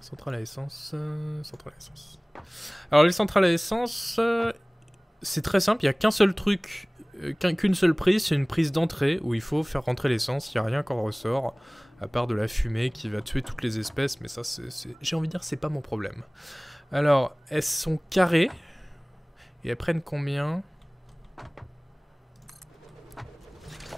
Centrale à essence. Euh, centrale à essence. Alors, les centrales à essence, euh, c'est très simple, il n'y a qu'un seul truc, euh, qu'une seule prise, c'est une prise d'entrée où il faut faire rentrer l'essence, il n'y a rien qu'en ressort, à part de la fumée qui va tuer toutes les espèces, mais ça, j'ai envie de dire, c'est pas mon problème. Alors, elles sont carrées. Et elles prennent combien?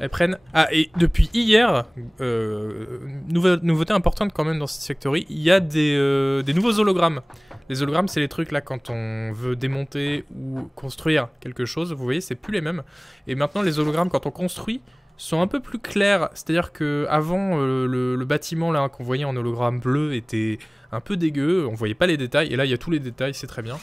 Elles prennent... Ah, et depuis hier, euh, nouveauté importante quand même dans cette factory, il y a des, euh, des nouveaux hologrammes. Les hologrammes, c'est les trucs là quand on veut démonter ou construire quelque chose. Vous voyez, c'est plus les mêmes. Et maintenant, les hologrammes, quand on construit, sont un peu plus clairs. C'est-à-dire que avant euh, le, bâtiment là qu'on voyait en hologramme bleu était un peu dégueu, on voyait pas les détails, et là il y a tous les détails, c'est très bien.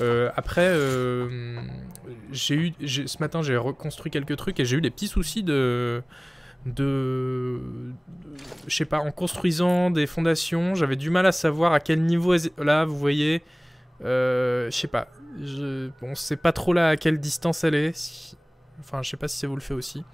Euh, après, euh, eu, ce matin j'ai reconstruit quelques trucs et j'ai eu des petits soucis de, de, je sais pas, en construisant des fondations, j'avais du mal à savoir à quel niveau, là vous voyez, je sais pas, on sait pas trop là à quelle distance elle est, enfin je sais pas si ça vous le fait aussi.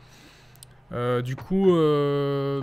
Euh, du coup, euh,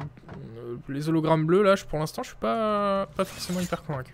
les hologrammes bleus, là, pour l'instant, je suis pas, pas forcément hyper convaincu.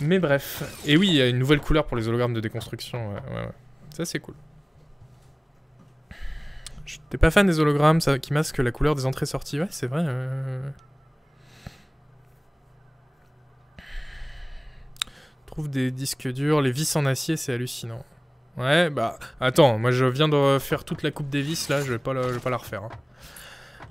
Mais bref. Et oui, il y a une nouvelle couleur pour les hologrammes de déconstruction. Ouais, ouais, Ça, c'est cool. T'es pas fan des hologrammes qui masquent la couleur des entrées-sorties? Ouais, c'est vrai. Trouve des disques durs, les vis en acier, c'est hallucinant. Ouais, bah, attends, moi je viens de faire toute la coupe des vis, là, je vais pas la, vais pas la refaire. Hein.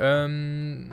Euh,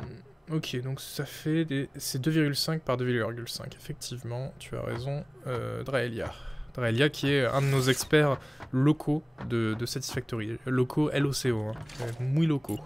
ok, donc ça fait des... C'est 2,5 par 2,5, effectivement, tu as raison. Euh, Draelia. Draelia qui est un de nos experts locaux de, Satisfactory. Locaux, LOCO, hein. Muy locaux.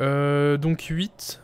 Euh, donc 8.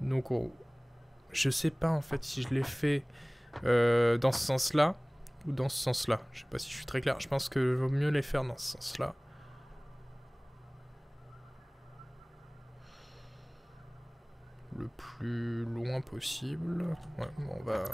Donc, oh, je sais pas en fait si je l'ai fait dans ce sens-là ou dans ce sens-là. Je sais pas si je suis très clair. Je pense que vaut mieux les faire dans ce sens-là. Le plus loin possible. Ouais, bon, on va...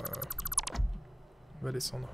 On va descendre.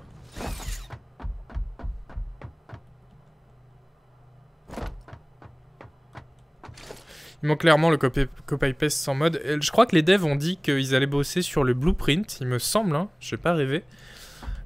Il manque clairement le copy-paste sans mode. je crois que les devs ont dit qu'ils allaient bosser sur le blueprint, il me semble, hein, je vais pas rêver.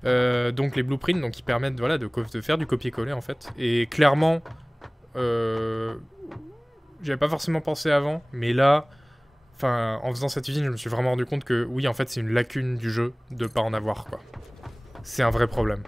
Euh, donc les blueprints, donc qui permettent voilà, de, faire du copier-coller en fait. Et clairement, euh, j'avais pas forcément pensé avant, mais là, en faisant cette usine, je me suis vraiment rendu compte que oui, en fait, c'est une lacune du jeu de pas en avoir quoi. C'est un vrai problème.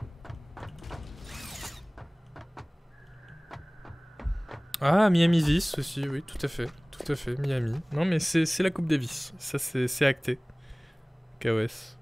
Ah, Miami Vice aussi, oui, tout à fait. Tout à fait, Miami. Non, mais c'est la Coupe Davis. Ça, c'est acté. KOS.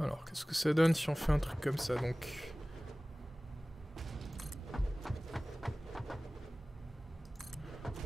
Alors, qu'est-ce que ça donne si on fait un truc comme ça, donc?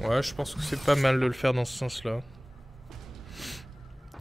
Ouais, je pense que c'est pas mal de le faire dans ce sens-là.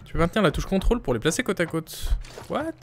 Tu peux maintenir la touche contrôle pour les placer côte à côte? What?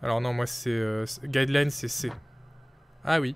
Alors non, moi c'est... Euh, guideline c'est C. Ah oui.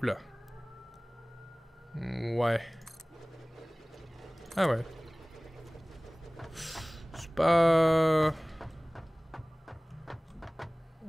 Oula. Ouais. Ah ouais. C'est pas...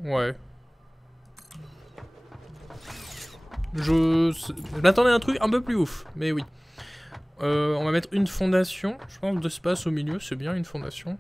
Ouais. Je, m'attendais à un truc un peu plus ouf, mais oui. Euh, on va mettre une fondation, je pense, d'espace au milieu, c'est bien une fondation.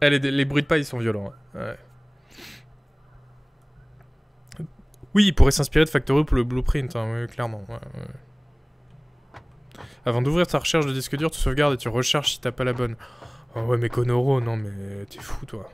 Eh, les, bruits de pas, ils sont violents. Hein. Oui, il pourrait s'inspirer de Factory pour le blueprint, hein, clairement. Avant d'ouvrir ta recherche de disque dur, tu sauvegardes et tu recherches si t'as pas la bonne. Oh ouais, mais Konoro, non, mais t'es fou, toi.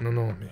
Non, non, mais...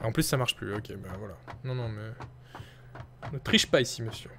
En plus, ça marche plus. Ok, bah voilà. Non, non, mais... Ne triche pas ici, monsieur.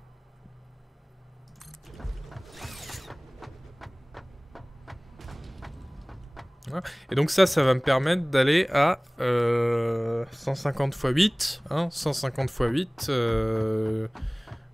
Et donc ça, ça va me permettre d'aller à 150 x 8, 150 x 8,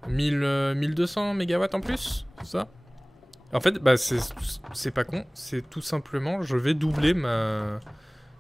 1200 MW en plus, ça? En fait, bah, c'est pas con, c'est tout simplement, je vais doubler ma,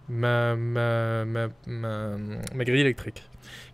ma, ma, ma, grille électrique.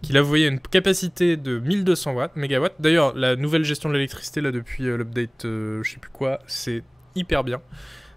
Qui là, vous voyez, une capacité de 1200 watts, MW. D'ailleurs, la nouvelle gestion de l'électricité, là, depuis euh, l'update, euh, je sais plus quoi, c'est hyper bien.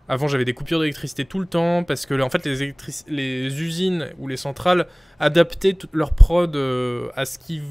Avant, j'avais des coupures d'électricité tout le temps parce que en fait, les, les usines ou les centrales adaptaient leur prod euh, à ce qui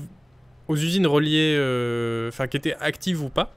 aux usines reliées, euh, enfin qui étaient actives ou pas.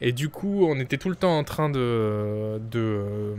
Et du coup, on était tout le temps en train de, de euh,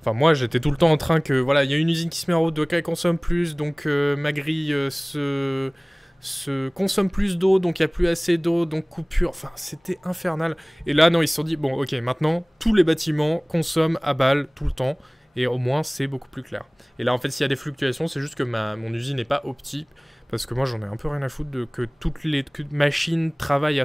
Enfin, moi, j'étais tout le temps en train que, voilà, il y a une usine qui se met en route, donc elle consomme plus, donc ma grille se, se consomme plus d'eau, donc il n'y a plus assez d'eau, donc coupure. Enfin, c'était infernal. Et là, non, ils se sont dit, bon, ok, maintenant, tous les bâtiments consomment à balle tout le temps, et au moins, c'est beaucoup plus clair. Et là, en fait, s'il y a des fluctuations, c'est juste que mon usine n'est pas optique, parce que moi, j'en ai un peu rien à foutre de que toutes les machines travaillent à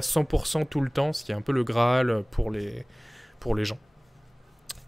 100% tout le temps, ce qui est un peu le Graal pour les, pour les gens.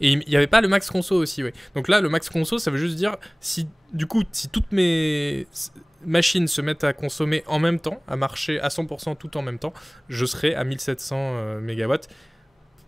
Et il n'y avait pas le max conso aussi, oui. Donc là, le max conso, ça veut juste dire si, du coup, si toutes mes machines se mettent à consommer en même temps, à marcher à 100% tout en même temps, je serai à 1700 euh, MW,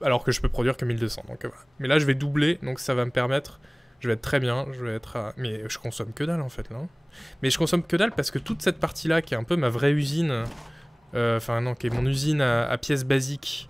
alors que je peux produire que 1200. Donc, euh, Mais là, je vais doubler, donc ça va me permettre Je vais être très bien, je vais être... Mais je consomme que dalle en fait là. Mais je consomme que dalle parce que toute cette partie-là, qui est un peu ma vraie usine, euh, enfin non, qui est mon usine à, pièces basiques,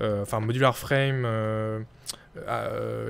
enfin modular frame,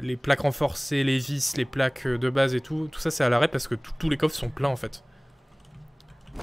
les plaques renforcées, les vis, les plaques de base et tout, tout ça c'est à l'arrêt parce que tous les coffres sont pleins en fait.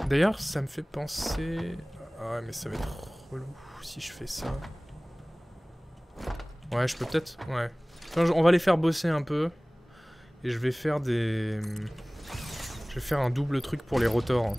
D'ailleurs, ça me fait penser... Ah ouais, mais ça va être relou si je fais ça. Ouais, je peux peut-être... Ouais. on va les faire bosser un peu. Et je vais faire des... Je vais faire un double truc pour les rotors.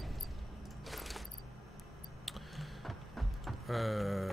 Euh...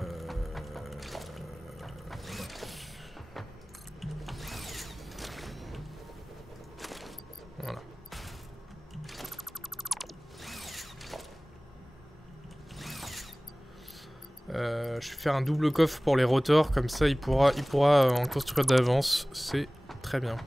Euh, je vais faire un double coffre pour les rotors, comme ça il pourra, il pourra en construire d'avance, c'est très bien.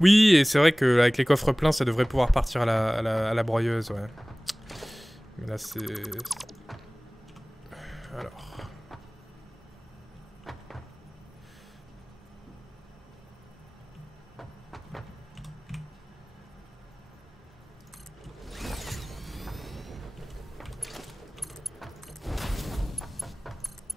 Oui, et c'est vrai qu'avec les coffres pleins, ça devrait pouvoir partir à la, à la, à la broyeuse, ouais. Mais là, c'est... Alors...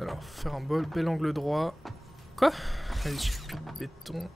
Alors, faire un bol, bel angle droit. Quoi? Allez, j'ai plus de béton.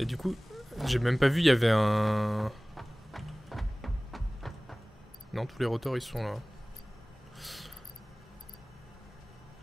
Et du coup, j'ai même pas vu, il y avait un... Non, tous les rotors ils sont là.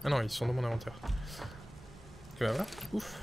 Ah non, ils sont dans mon inventaire. Et bah voilà, ouf.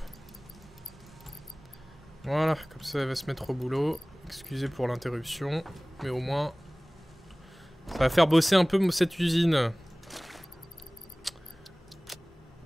Voilà, comme ça elle va se mettre au boulot. Excusez pour l'interruption, mais au moins... Ça va faire bosser un peu cette usine.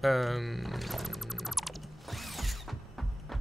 Euh...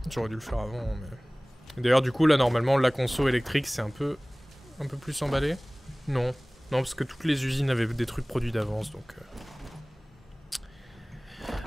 J'aurais dû le faire avant, mais... D'ailleurs, du coup, là, normalement, la conso électrique, c'est un peu... Un peu plus emballé Non. Non, parce que toutes les usines avaient des trucs produits d'avance, donc... Euh...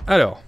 Alors.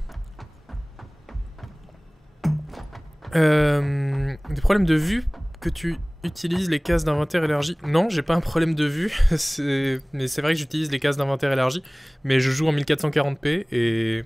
Euh, des problèmes de vue que tu utilises les cases d'inventaire élargi Non, j'ai pas un problème de vue, mais c'est vrai que j'utilise les cases d'inventaire élargi, mais je joue en 1440p et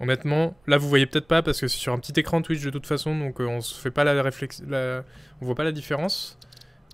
honnêtement, là vous voyez peut-être pas parce que c'est sur un petit écran Twitch de toute façon, donc euh, on se fait pas la réflexion, on voit pas la différence,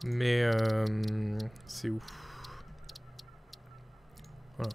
mais euh, c'est où voilà.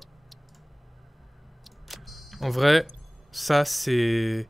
En vrai, ça, c'est...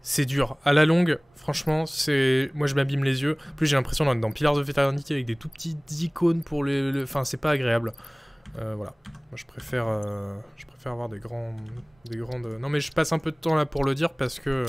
C'est dur. À la longue, franchement, c'est... Moi, je m'abîme les yeux. Plus, j'ai l'impression d'être dans Pillars of Eternity avec des tout petits icônes pour les... Enfin, c'est pas agréable. Euh, voilà. Moi, je préfère... Euh, je préfère avoir des grands... Des grandes... Non, mais je passe un peu de temps là pour le dire parce que...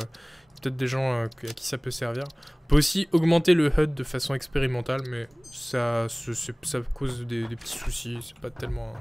Peut-être des gens euh, à qui ça peut servir. On peut aussi augmenter le HUD de façon expérimentale, mais ça, ça cause des, des petits soucis. C'est pas tellement...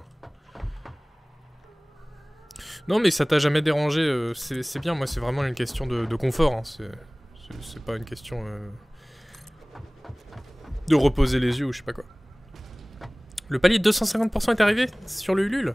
Non, mais ça t'a jamais dérangé, euh, c'est bien. Moi, c'est vraiment une question de, confort. Hein. C'est pas une question euh, de reposer les yeux ou je sais pas quoi. Le palier de 250% est arrivé sur le Ulule?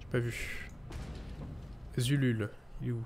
J'ai pas vu. Zulule, il est où?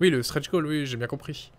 Oui, le stretch goal, oui, j'ai bien compris.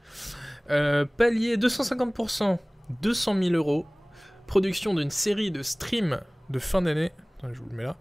Euh, palier 250%, 200 000 euros. Production d'une série de streams de fin d'année. je vous le mets là.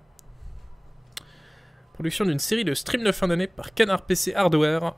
Production d'une série de streams de fin d'année par Canard PC Hardware.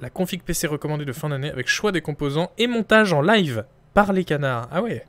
La config PC recommandée de fin d'année avec choix des composants et montage en live par les canards. Ah ouais.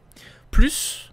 Plus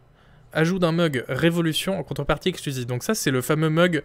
ajout d'un mug Révolution en contrepartie exclusive. Donc ça, c'est le fameux mug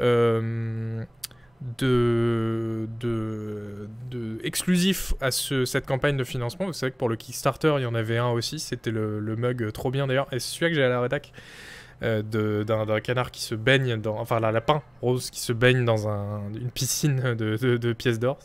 euh, de, de, exclusif à ce, cette campagne de financement. Vous savez que pour le Kickstarter, il y en avait un aussi. C'était le, mug trop bien d'ailleurs. Et celui que j'ai à la rédac euh, d'un canard qui se baigne dans. Enfin, la lapin rose qui se baigne dans un, une piscine de, de, pièces d'or.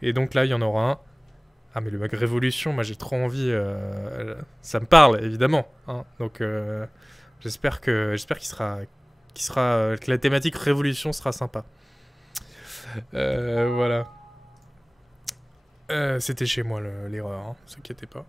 Et donc là, il y en aura un. Ah, mais le mug Révolution, moi j'ai trop envie. Euh, ça me parle, évidemment. Hein. Donc euh, j'espère que j'espère sera, qu'il sera, que la thématique Révolution sera sympa. Euh, voilà. Euh, C'était chez moi le- l'erreur, hein, ne s'inquiétez pas.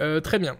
Euh, très bien.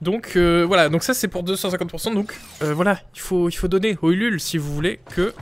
Donc voilà, donc ça c'est pour 250%. Donc voilà, il faut, il faut donner au Ulule si vous voulez que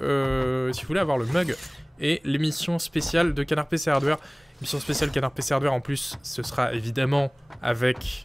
si vous voulez avoir le mug et l'émission spéciale de Canard PC Hardware. Émission spéciale Canard PC Hardware en plus, ce sera évidemment avec.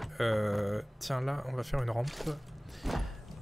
tiens là, on va faire une rampe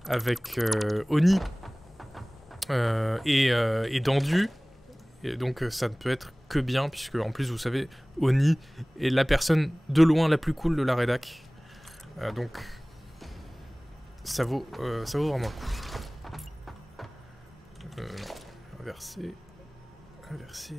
avec Oni et, et Dandu. Et donc euh, ça ne peut être que bien puisque en plus vous savez Oni est la personne de loin la plus cool de la rédac. Euh, donc ça vaut, euh, ça vaut vraiment le coup. Non. Inverser. Inverser.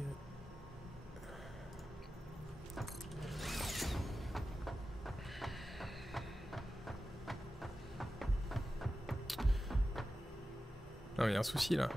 Non, il y a un souci là.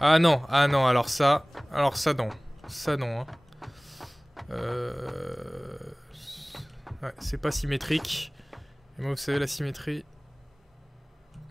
Ah non, ah non, alors ça, alors ça non. Ça non. Hein. Euh... Ouais, c'est pas symétrique. Et moi, vous savez, la symétrie...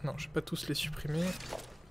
Non, je vais pas tous les supprimer.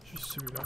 Juste celui-là.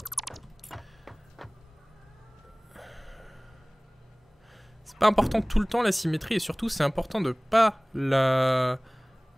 C'est pas important tout le temps, la symétrie. Et surtout, c'est important de pas la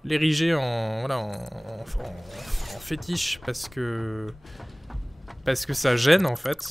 l'ériger en, voilà, en, fétiche. Parce que... Parce que ça gêne, en fait.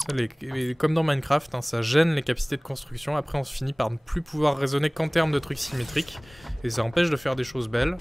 Comme dans Minecraft, hein, ça gêne les capacités de construction. Après, on se finit par ne plus pouvoir raisonner qu'en termes de trucs symétriques. Et ça empêche de faire des choses belles.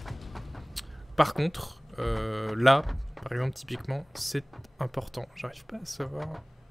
Par contre, euh, là, par exemple, typiquement, c'est important. J'arrive pas à savoir.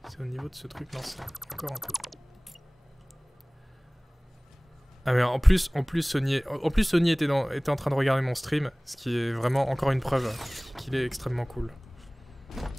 C'est au niveau de ce truc, non, c'est encore un peu. Ah mais en plus, en plus Sony, en plus Sony était, dans- était en train de regarder mon stream, ce qui est vraiment encore une preuve qu'il est extrêmement cool.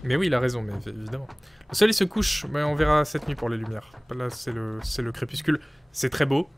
Mais oui, il a raison, mais évidemment. Le soleil se couche, mais on verra cette nuit pour les lumières. Là, c'est le, le crépuscule. C'est très beau.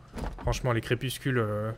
Franchement, les crépuscules euh,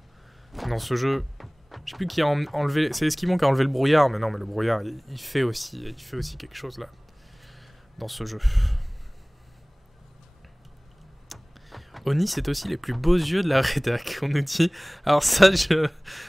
dans ce jeu, je sais plus qui a en- enlevé. C'est Esquimon qui a enlevé le brouillard, mais non, mais le brouillard, il, fait aussi, il fait aussi quelque chose là dans ce jeu. Oni, c'est aussi les plus beaux yeux de la rédac, on nous dit. Alors ça, je,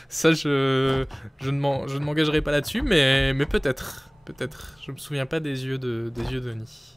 ça, je, je ne m'engagerai pas là-dessus, mais peut-être, peut-être. Je me souviens pas des yeux de, des yeux d'Oni.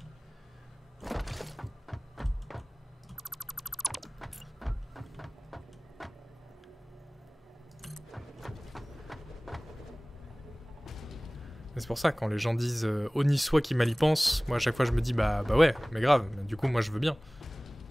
C'est pour ça, quand les gens disent euh, Oni soit qui mal y pense, moi à chaque fois je me dis bah, bah ouais, mais grave, du coup moi je veux bien.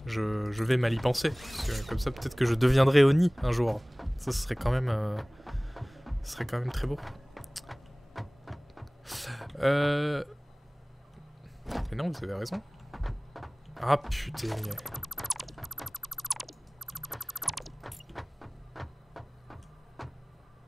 Je, vais mal y penser. Comme ça peut-être que je deviendrai Oni un jour. Ça euh, serait quand même très beau. Euh. Mais non, vous avez raison. Ah putain.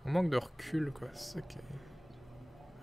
On manque de recul quoi, c'est est-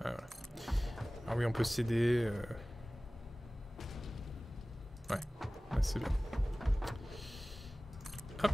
Ah, voilà. Ah oui, on peut céder. euh. Ouais, ouais, c'est bien. Hop,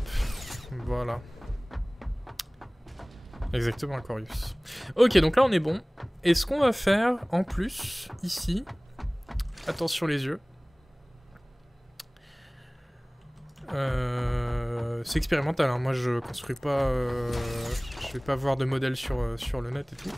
voilà. Exactement, Aquarius. Ok, donc là on est bon. Et ce qu'on va faire en plus, ici, attention les yeux, Euh, c'est expérimental, hein. moi je construis pas, euh, je vais pas voir de modèle sur, euh, le net et tout.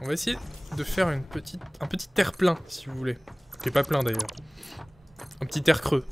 On va essayer de faire un petit terre-plein, si vous voulez. Qui est pas plein d'ailleurs. Un petit terre creux.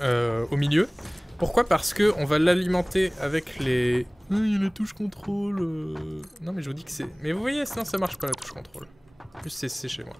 Euh, au milieu. Pourquoi? Parce que on va l'alimenter avec les... Ah, Il y a la touche contrôle. euh. Non mais je vous dis que c'est... Mais vous voyez, sinon ça marche pas la touche contrôle. En plus c'est chez moi.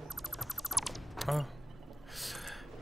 Ah.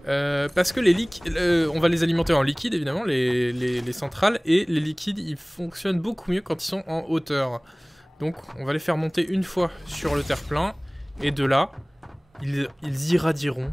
Euh, parce que les liquides, on va les alimenter en liquide évidemment, les, les- les centrales, et les liquides ils fonctionnent beaucoup mieux quand ils sont en hauteur. Donc on va les faire monter une fois sur le terre-plein, et de là, ils irradieront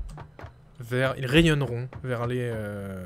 vers, ils rayonneront vers les, euh,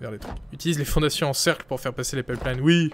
vers les trucs. Utilise les fondations en cercle pour faire passer les pipelines. Oui,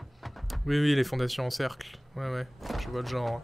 oui, oui, les fondations en cercle. Ouais, ouais, je vois le genre.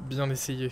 Bien essayé.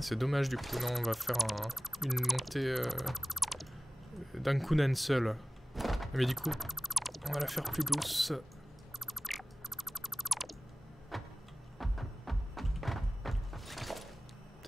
C'est dommage du coup, non, on va faire un- une montée euh, d'un coup seul. Mais du coup, on va la faire plus douce.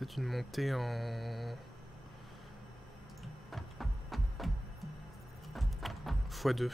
peut-être une montée en... x2.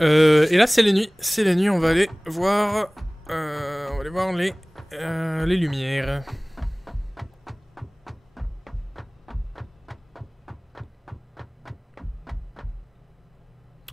Euh, et là, c'est les nuits. C'est les nuits, on va aller voir... Euh, on va aller voir les, euh, les lumières.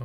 Oh.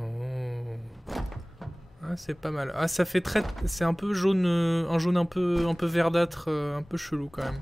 Ah, c'est pas mal. Ah, ça fait très... C'est un peu jaune... un jaune un peu, un peu verdâtre, un peu chelou quand même.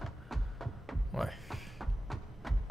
Ouais.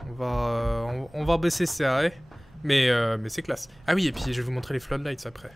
On va, on, va baisser ces arrêts. Mais, mais c'est classe. Ah oui, et puis je vais vous montrer les floodlights après.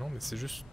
Non, mais c'est juste...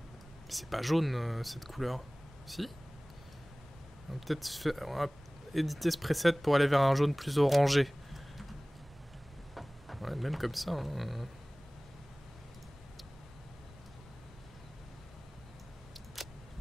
C'est pas jaune, euh, cette couleur. Si On va peut-être éditer ce preset pour aller vers un jaune plus orangé. Ouais, même comme ça. Hein.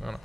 Voilà.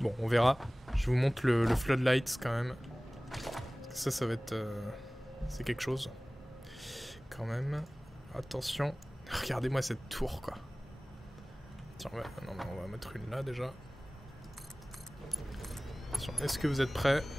Bon, on verra. Je vous montre le, floodlights quand même. Ça, ça va être... Euh, c'est quelque chose. Quand même. Attention. Regardez-moi cette tour, quoi. Tiens, ouais, non, on va mettre une là, déjà. Attention, est-ce que vous êtes prêts?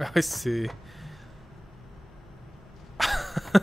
Ah ouais, c'est...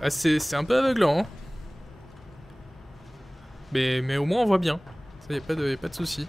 ah, c'est un peu aveuglant, hein. Mais, au moins on voit bien. Ça, y a pas de, y soucis.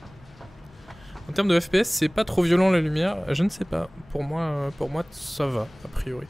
En termes de FPS, c'est pas trop violent la lumière Je ne sais pas. Pour moi, euh, pour moi ça va, a priori.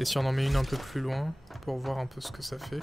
Et si on en met une un peu plus loin, pour voir un peu ce que ça fait.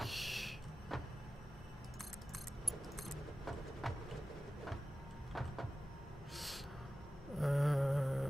Euh...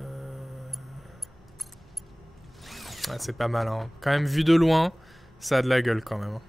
c'est pas mal, hein. Quand même, vu de loin, ça a de la gueule quand même. Hein.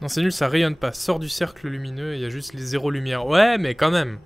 Non, c'est nul, ça rayonne pas. Sors du cercle lumineux il y a juste les zéro lumière. Ouais, mais quand même.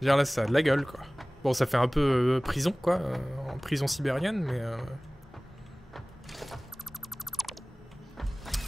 Dire là, ça a de la gueule, quoi. Bon, ça fait un peu euh, prison, quoi. Euh, en prison sibérienne, mais... Euh...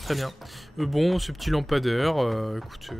Très bien. Bon, ce petit lampadaire, écoutez,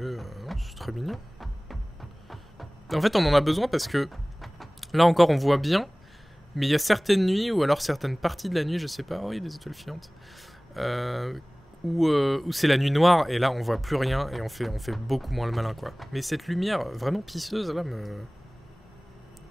c'est très mignon. En fait, on en a besoin parce que... Là encore, on voit bien. Mais il y a certaines nuits, ou alors certaines parties de la nuit, je sais pas. Oh, il y a des étoiles filantes. Euh, euh, où, c'est la nuit noire et là on voit plus rien et on fait, on fait beaucoup moins le malin quoi. Mais cette lumière vraiment pisseuse là me,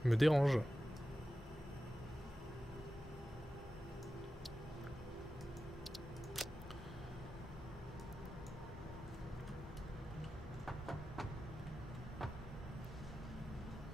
me dérange.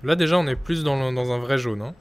Là déjà on est plus dans, dans un vrai jaune. Hein.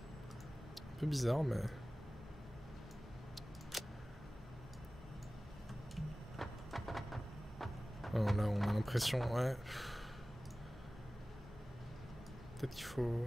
Peu bizarre mais... Oh, là, on a l'impression, ouais. Peut-être qu'il faut...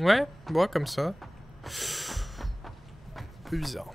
Ouais, bon, comme ça. Un peu bizarre.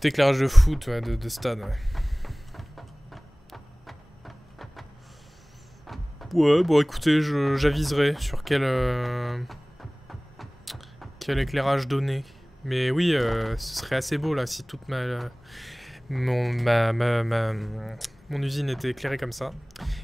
Côté éclairage de foot, de, de stade, ouais. Ouais, bon écoutez, j'aviserai sur quel, euh, quel éclairage donner. Mais oui, euh, ce serait assez beau là si toute ma, mon, ma, ma, mon usine était éclairée comme ça.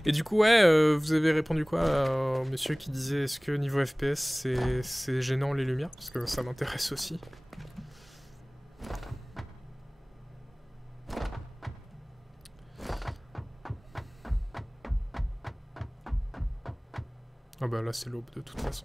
Et du coup, ouais, euh, vous avez répondu quoi au monsieur qui disait est-ce que niveau FPS c'est gênant les lumières? Parce que ça m'intéresse aussi. Ah bah là c'est l'aube de toute façon.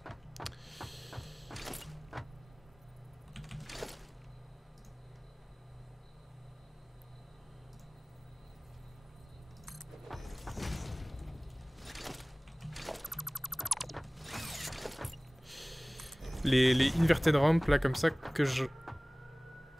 Les, les inverted ramps là comme ça que je...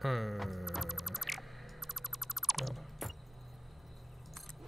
Euh...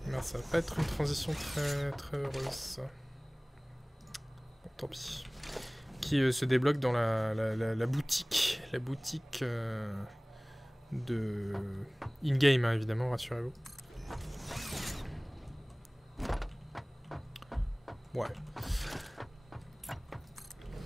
Merde, ça va pas être une transition très, très heureuse ça tant pis. Qui euh, se débloque dans la, la, boutique. La boutique euh, de... In-game, hein, évidemment, rassurez-vous. Ouais.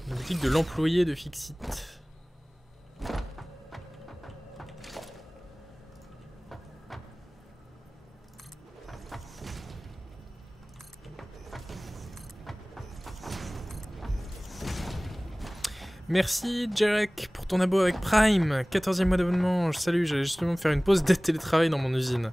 La boutique de l'employé de Fixit. Merci Jarek pour ton abo avec Prime, 14e mois d'abonnement, salut, j'allais justement me faire une pause de télétravail dans mon usine.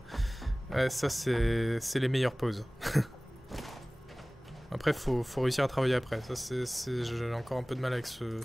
Ouais, ça c'est les meilleures pauses. après faut, faut réussir à travailler après, ça c'est j'ai encore un peu de mal avec ce,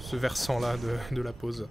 ce versant là de, de la pause.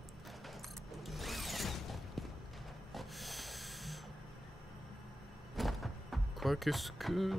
Quoi qu'est-ce que...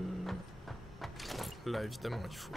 Là évidemment il faut...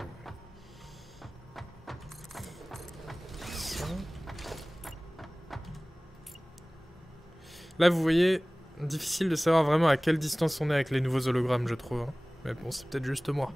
Là, vous voyez, difficile de savoir vraiment à quelle distance on est avec les nouveaux hologrammes, je trouve. Hein. Mais bon, c'est peut-être juste moi.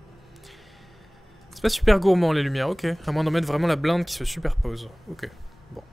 C'est pas super gourmand, les lumières, ok. À moins d'en mettre vraiment la blinde qui se superpose. Ok, bon.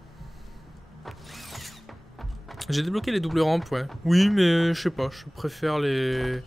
J'ai débloqué les doubles rampes, ouais. Oui, mais je sais pas, je préfère les...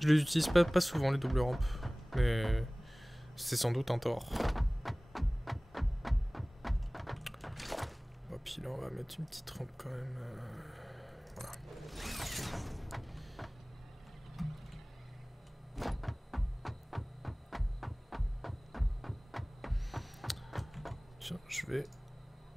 Je les utilise pas, pas souvent, les doubles rampes. Mais c'est sans doute un tort. Oh, là, on va mettre une petite rampe quand même. Euh. Tiens, je vais...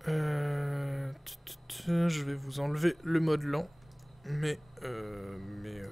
Euh, je vais vous enlever le mode lent. Mais... Euh, mais... Euh,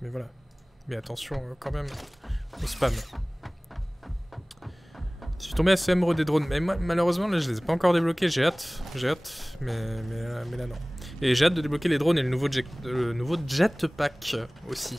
mais voilà. Mais attention quand même au spam. Je suis tombé assez amoureux des drones, mais malheureusement là je les ai pas encore débloqués, j'ai hâte, j'ai hâte, euh, mais, là non. Et j'ai hâte de débloquer les drones et le nouveau, jet, le nouveau jetpack aussi.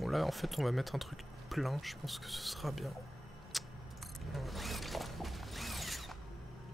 Bon là en fait on va mettre un truc plein, je pense que ce sera bien.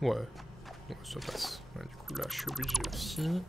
Ouais, ouais ça passe. du coup là je suis obligé aussi.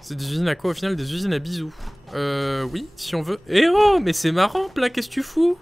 C'est des usines à quoi au final Des usines à bisous. Euh, oui, si on veut. Eh oh, mais c'est ma rampe là, qu'est-ce que tu fous?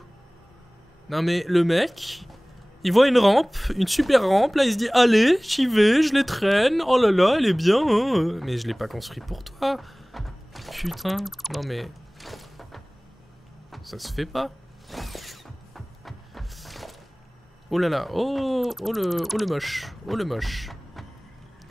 Non mais le mec, il voit une rampe, une super rampe, là il se dit allez, j'y vais, je les traîne, oh là là, elle est bien, hein. Mais je l'ai pas construit pour toi. Putain, non mais... Ça se fait pas. Oh là là, oh, oh le, oh le moche, oh le moche.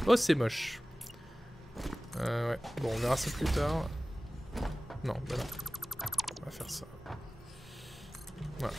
Oh c'est moche. Euh, ouais. Bon, on verra ça plus tard. Non, bah non. On va faire ça. Voilà.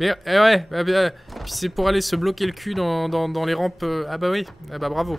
Mais eh ouais, bah, bah, puis c'est pour aller se bloquer le cul dans, dans, les rampes. Euh, ah bah oui, ah bah bravo.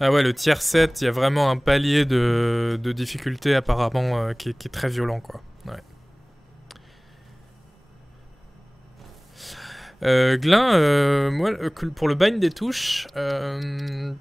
Ah ouais, le tiers 7, il y a vraiment un palier de, de difficulté apparemment euh, qui, qui, est très violent quoi. Euh, Glin, euh, euh, pour le bind des touches, euh,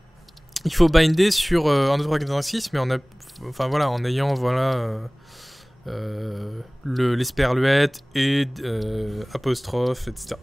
il faut binder sur 1, 2, 3, 4, 5, 6, mais voilà, en ayant voilà, le, l'esperluette et apostrophe, etc.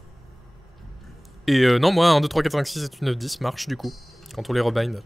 Et non, moi, 1, 2, 3, 4, 5, 6, 7, 8, 9, 10 marche du coup, quand on les rebind.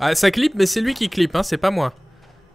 Ah, ça clip, mais c'est lui qui clip, hein, c'est pas moi.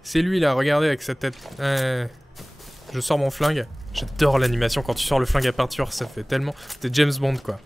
C'est lui là, regardez avec sa tête. je sors mon flingue. J'adore l'animation quand tu sors le flingue à peinture, ça fait tellement... C'était James Bond quoi.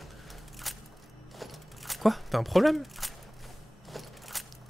Quoi? T'as un problème?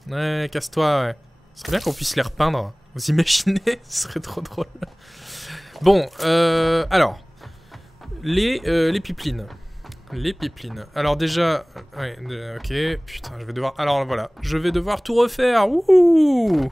Ouais, casse-toi, ouais. Ce serait bien qu'on puisse les repeindre. Vous imaginez Ce serait trop drôle. Bon, euh, alors. Les, euh, les pipelines. Les pipelines. Alors déjà... Ouais, ok. Putain, je vais devoir... Alors voilà. Je vais devoir tout refaire. Wouhou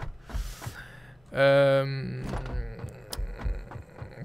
euh...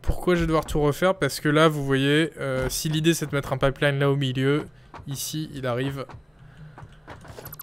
Pourquoi je vais devoir tout refaire Parce que là, vous voyez, euh, si l'idée c'est de mettre un pipeline là au milieu, ici, il arrive...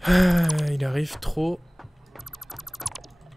Ah, il arrive trop...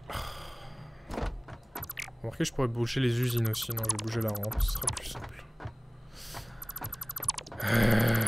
Remarquez, je pourrais bouger les usines aussi. Non, je vais bouger la rampe, ce sera plus simple. Euh...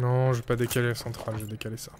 Non, je vais pas décaler la centrale, je vais décaler ça.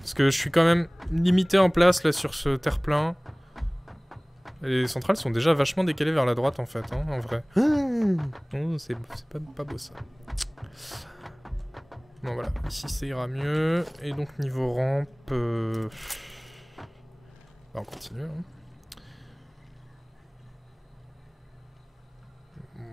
Parce que je suis quand même limité en place là sur ce terre-plein. Les centrales sont déjà vachement décalées vers la droite en fait, hein, en vrai. Oh, c'est pas, pas beau ça. Bon voilà, ici ça ira mieux. Et donc niveau rampe... Euh... Bah, on continue. Hein.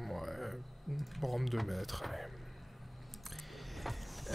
Ouais, rampe de mètres, allez.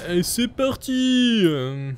Et c'est parti Il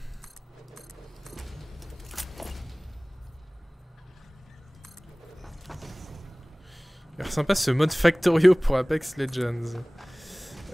a l'air sympa ce mode Factorio pour Apex Legends.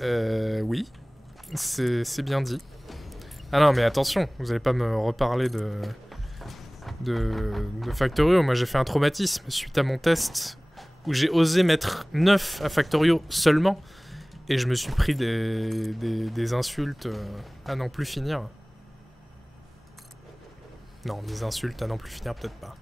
Euh, oui. C'est bien dit. Ah non, mais attention, vous allez pas me reparler de... De, de Factorio. Moi, j'ai fait un traumatisme suite à mon test où j'ai osé mettre 9 à Factorio seulement. Et je me suis pris des, des, insultes euh, à n'en plus finir. Non, des insultes à n'en plus finir, peut-être pas.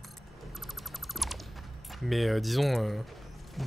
Mais euh, disons, euh,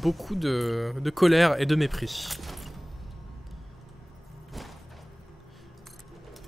beaucoup de, de colère et de mépris.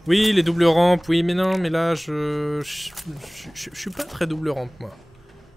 Oui, les doubles rampes, oui, mais non, mais là, je... Je, suis pas très double rampe, moi.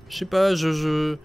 Je sais pas, je...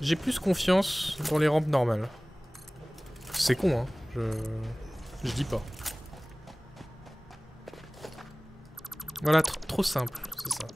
J'ai plus confiance dans les rampes normales. C'est con, hein. Je... Je dis pas. Voilà, trop simple, c'est ça.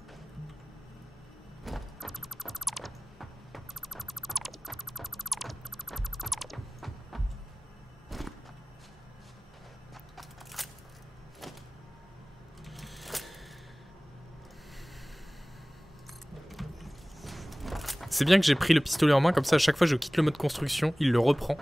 C'est bien que j'ai pris le pistolet en main, comme ça à chaque fois je quitte le mode construction, il le reprend.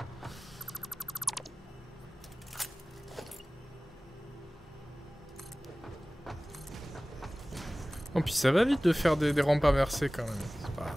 Oh, puis ça va vite de faire des, rampes inversées quand même.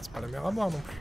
C'est pas, la mer à boire non plus.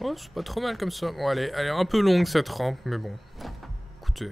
Oh, c'est pas trop mal comme ça. Bon, allez, elle est un peu longue cette rampe, mais bon. Écoutez.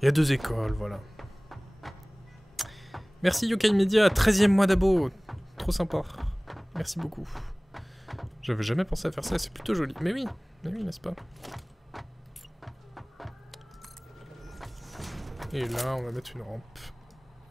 Il y a deux écoles, voilà. Merci Yokai Media, 13ème mois d'abo. Trop sympa. Merci beaucoup. J'avais jamais pensé à faire ça, c'est plutôt joli. Mais oui, mais oui, n'est-ce pas? Et là, on va mettre une rampe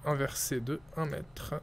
inversée de 1 mètre.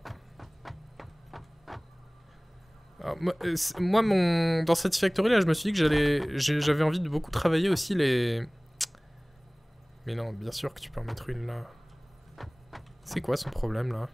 moi, euh, moi, mon, dans cette factory là, je me suis dit que j'allais, j'avais envie de beaucoup travailler aussi les... Mais non, bien sûr que tu peux en mettre une là. C'est quoi son problème là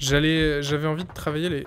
J'allais, j'avais envie de travailler les...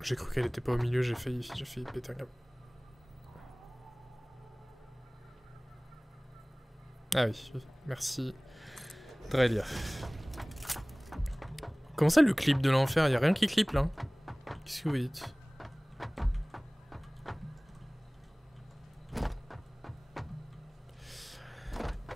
J'ai cru qu'elle était pas au milieu, j'ai failli, j'ai failli péter un câble. Ah oui, merci. Drelia. Comment ça le clip de l'enfer? Y'a rien qui clip là Qu'est-ce que vous dites?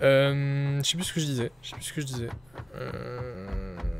Euh... Je sais plus ce que je disais. Je sais plus ce que je disais. Euh...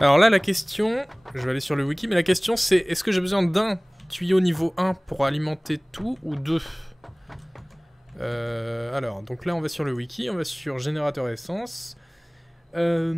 Alors là, la question... Je vais aller sur le wiki, mais la question c'est... Est-ce que j'ai besoin d'un tuyau niveau 1 pour alimenter tout ou deux euh, alors, donc là on va sur le wiki, on va sur générateur essence. Euh,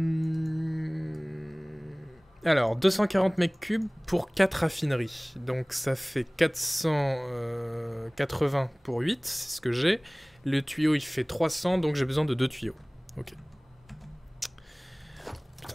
alors, 240 mètres cubes pour 4 raffineries. Donc ça fait 480 pour 8, c'est ce que j'ai. Le tuyau il fait 300, donc j'ai besoin de deux tuyaux. Ok.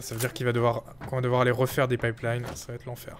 Ça veut dire qu'il va devoir, qu'on va devoir aller refaire des pipelines. Ça va être l'enfer.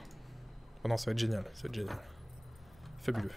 Oh non, ça va être génial. Ça va être génial. Fabuleux.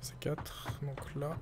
C'est 4. Donc là.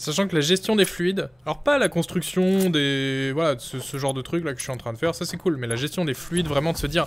Sachant que la gestion des fluides, alors pas la construction des... Voilà, ce, genre de truc là que je suis en train de faire, ça c'est cool, mais la gestion des fluides, vraiment de se dire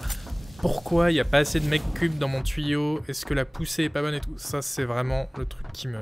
pourquoi il n'y a pas assez de mecs cubes dans mon tuyau, est-ce que la poussée est pas bonne et tout, ça c'est vraiment le truc qui me...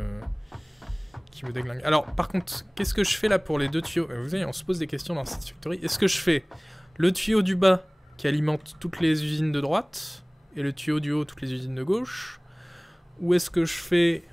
qui me déglingue. Alors par contre, qu'est-ce que je fais là pour les deux tuyaux? Vous voyez, on se pose des questions dans cette factory. Est-ce que je fais le tuyau du bas qui alimente toutes les usines de droite et le tuyau du haut toutes les usines de gauche? Ou est-ce que je fais...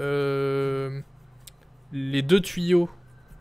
Euh les deux tuyaux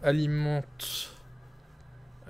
alimentent...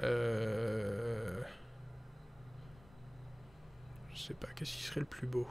Euh... Je sais pas, qu'est-ce qui serait le plus beau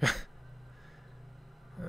euh,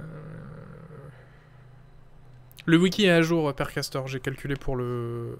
Le wiki est à jour, Père Castor, j'ai calculé pour le...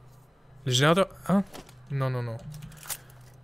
Les générateurs... Hein? Non, non, non.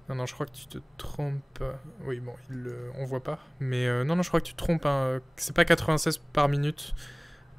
Non, non, je crois que tu te trompes. Oui, bon, il, on voit pas. Mais euh, non, non, je crois que tu te trompes. Hein. C'est pas 96 par minute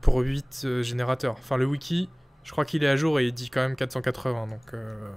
pour 8 euh, générateurs. Enfin, le wiki, je crois qu'il est à jour et il dit quand même 480, donc... Euh,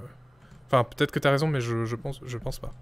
enfin, peut-être que t'as raison, mais je, pense, je pense pas.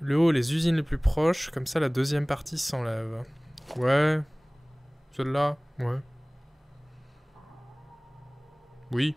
Le haut, les usines les plus proches, comme ça la deuxième partie s'enlève. Ouais. Celle-là, ouais. Oui.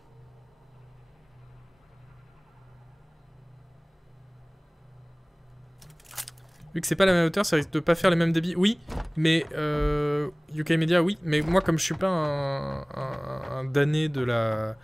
Vu que c'est pas la même hauteur, ça risque de pas faire les mêmes débits. Oui, mais euh, UK Media, oui, mais moi comme je suis pas un, un, damné de la,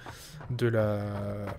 de la,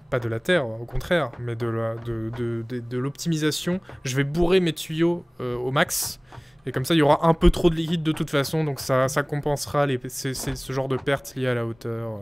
pas de la terre, au contraire, mais de de, l'optimisation, je vais bourrer mes tuyaux euh, au max. Et comme ça, il y aura un peu trop de liquide de toute façon, donc ça, compensera les, ce genre de pertes liées à la hauteur.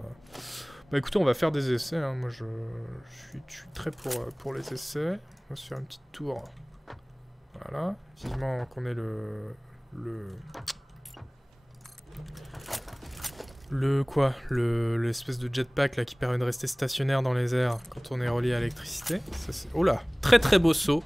Bah écoutez, on va faire des essais. Hein. Moi, je, suis, très pour, pour les essais. On va se faire une petite tour. Voilà. Vivement qu'on ait le... Le... Le quoi? Le L'espèce de jetpack là qui permet de rester stationnaire dans les airs quand on est relié à l'électricité. Oh là Très très beau saut.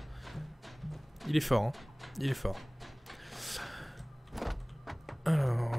Il est fort, hein. Il est fort. Alors...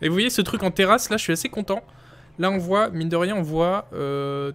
Et vous voyez ce truc en terrasse? Là, je suis assez content. Là on voit, mine de rien, on voit euh,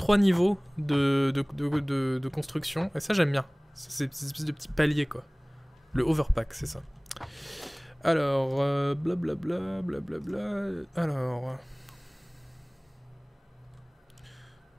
trois niveaux de, de, construction. Et ça, j'aime bien. C'est une espèce de petit palier, quoi. Le overpack, c'est ça. Alors, blablabla, blablabla. Alors...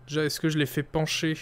Déjà, est-ce que je les fais pencher?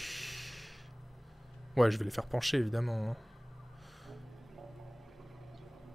Ouais, je vais les faire pencher, évidemment. Hein.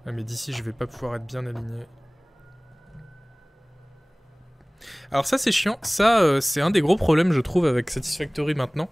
Ah, mais d'ici, je vais pas pouvoir être bien aligné. Alors ça c'est chiant, ça euh, c'est un des gros problèmes je trouve avec Satisfactory maintenant.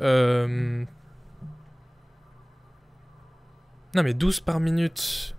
Euh, non mais 12 par minute.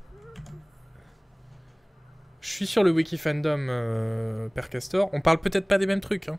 Je suis sur le wiki fandom euh, per castor. On parle peut-être pas des mêmes trucs. Hein.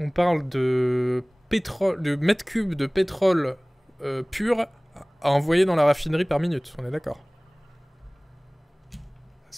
on parle de pétrole, de mètres cubes de pétrole pur à envoyer dans la raffinerie par minute. On est d'accord.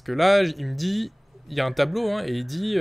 Parce que là, il me dit il y a un tableau, hein, et il dit 240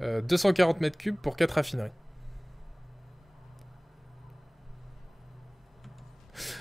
euh, euh, mètres cubes pour 4 raffineries.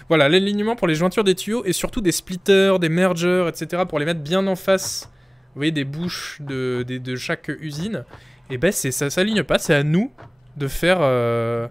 Voilà, l'alignement pour les jointures des tuyaux et surtout des splitters, des mergers, etc. pour les mettre bien en face, vous voyez, des bouches de, chaque usine. Et ben, ça s'aligne pas, c'est à nous de faire, euh,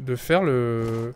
de faire le,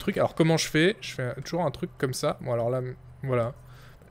truc. Alors, comment je fais? Je fais toujours un truc comme ça. Bon, alors là, voilà.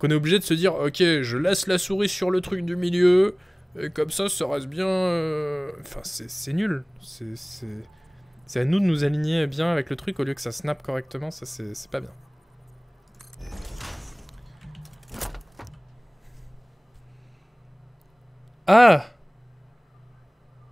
On est obligé de se dire, ok, je laisse la souris sur le truc du milieu, et comme ça, ça reste bien... Euh, enfin, c'est nul. C'est à nous de nous aligner bien avec le truc au lieu que ça snap correctement, ça c'est pas bien. Ah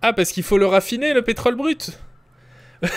Ah, parce qu'il faut le raffiner, le pétrole brut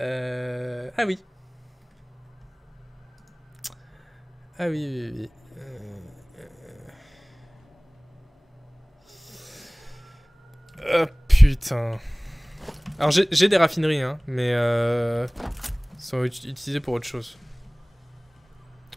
Euh... Ah oui. Ah oui, oui, oui. Euh... euh. Ah, putain. Alors j'ai des raffineries, hein, mais euh... sont utilisées pour autre chose.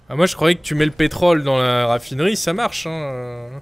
Ah, moi je croyais que tu mets le pétrole dans la raffinerie, ça marche, hein. Euh.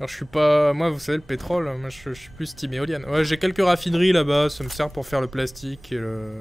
Alors je suis pas... Moi vous savez le pétrole, moi je, suis plus team éolienne. Ouais j'ai quelques raffineries là-bas, ça me sert pour faire le plastique et le...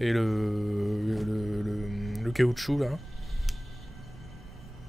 Et le... Le, le, caoutchouc là.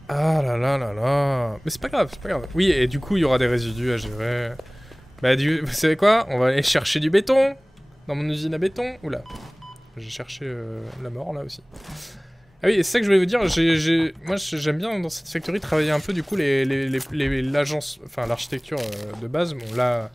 Ah là là là là. Mais c'est pas grave, c'est pas grave. Oui et du coup il y aura des résidus à gérer. Bah du... Vous savez quoi? On va aller chercher du béton Dans mon usine à béton. Oula. J'ai cherché euh, la mort là aussi. Ah oui, c'est ça que je voulais vous dire, moi j'aime bien dans cette factory travailler un peu du coup l'agence, enfin l'architecture euh, de base. Bon là,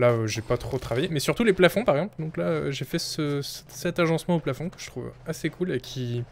euh, j'ai pas trop travaillé, mais surtout les plafonds par exemple. Donc là euh, j'ai fait ce, cet agencement au plafond que je trouve assez cool et qui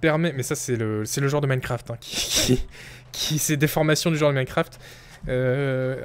permet, mais ça c'est le, le genre de Minecraft, hein, qui, qui, du genre de Minecraft.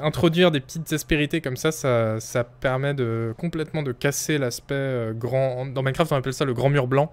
introduire des petites aspérités comme ça, ça, ça permet de complètement de casser l'aspect grand. Dans Minecraft on appelle ça le grand mur blanc.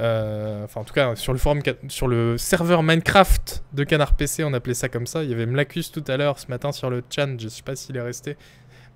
Euh, enfin, en tout cas, sur le forum, sur le serveur Minecraft de Canard PC, on appelait ça comme ça. Il y avait Mlacus tout à l'heure, ce matin, sur le chat. Je sais pas s'il est resté,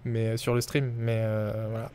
mais euh, sur le stream. Mais euh, voilà.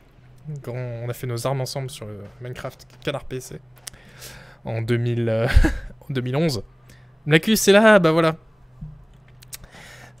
on a fait nos armes ensemble sur le Minecraft Canard PC en, 2000, en 2011. Mlacus c'est là, bah voilà.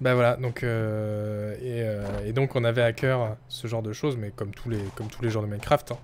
Bah voilà, donc et, donc on avait à cœur ce genre de choses, mais comme tous les comme tous les genres de Minecraft,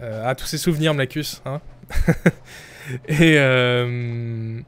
ah tous ces souvenirs Mlacus, hein, et euh,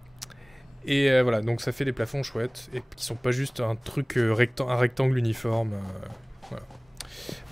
euh, voilà, donc ça fait des plafonds chouettes et qui sont pas juste un truc euh, un rectangle uniforme.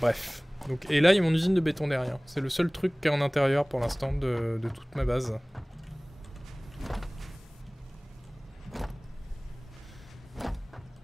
Bref. Et là, il y a mon usine de béton derrière. C'est le seul truc qu'il y a en intérieur pour l'instant de, toute ma base.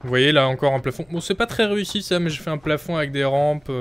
Vous voyez là encore un plafond. Bon, c'est pas très réussi ça, mais j'ai fait un plafond avec des rampes.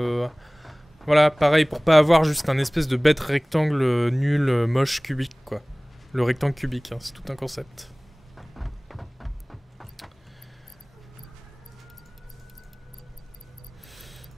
Voilà, pareil, pour pas avoir juste un espèce de bête rectangle euh, nul, euh, moche, cubique, quoi. Le rectangle cubique, hein, c'est tout un concept.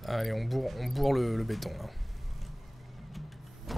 Allez, on bourre, on bourre le, béton, là.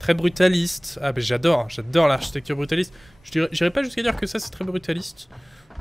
Très brutaliste. Ah, mais j'adore, j'adore l'architecture brutaliste. Je dirais, pas jusqu'à dire que ça, c'est très brutaliste.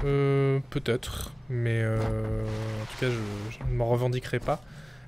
Euh, peut-être, mais euh, en tout cas, je ne m'en revendiquerai pas.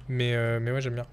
Mais, euh, mais ouais, j'aime bien.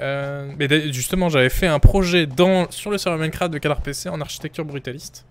Euh, mais justement, j'avais fait un projet dans, sur le serveur Minecraft de Canard PC en architecture brutaliste.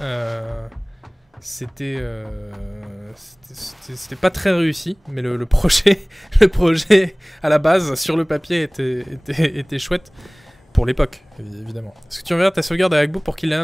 Euh, c'était c'était pas très réussi, mais le, projet le projet à la base sur le papier était, était, était chouette pour l'époque, évidemment. Est-ce que tu enverras ta sauvegarde à Agbo pour qu'il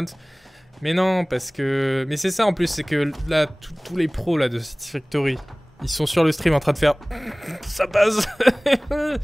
Mais non, parce que... Mais c'est ça en plus, c'est que là, tous les pros là de Factory ils sont sur le stream en train de faire sa base.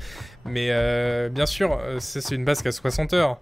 Mais euh, bien sûr, euh, c'est une base qui a 60 heures.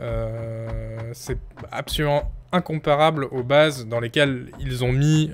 Euh, c'est absolument incomparable aux bases dans lesquelles ils ont mis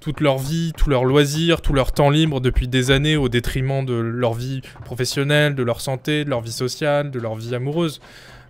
toute leur vie, tout leur loisir, tout leur temps libre depuis des années au détriment de leur vie professionnelle, de leur santé, de leur vie sociale, de leur vie amoureuse.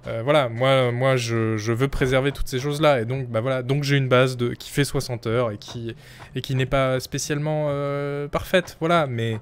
Euh, voilà, moi, moi je, veux préserver toutes ces choses-là. Et donc, bah voilà, donc j'ai une base de, qui fait 60 heures et qui, n'est pas spécialement euh, parfaite. Voilà, mais,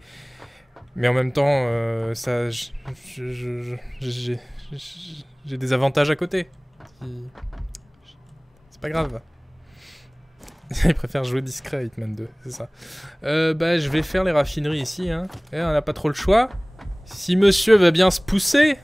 en même temps, euh, ça, j'ai des avantages à côté. C'est pas grave. Il préfère jouer discret à Hitman 2, c'est ça. bah, je vais faire les raffineries ici. Hein. Et on n'a pas trop le choix. Si monsieur va bien se pousser...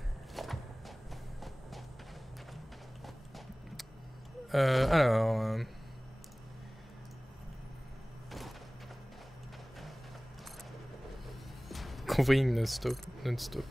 Euh, alors... Euh... Convoying non-stop. Non-stop.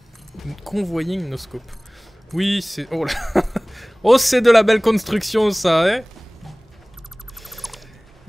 Convoying no-scope. Oui, c'est... Oh là Oh, c'est de la belle construction, ça, hein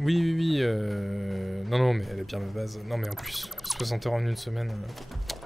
Oui, oui, oui. Euh... Non, non, mais elle est bien ma base. Non, mais en plus, 60 heures en une semaine... Euh,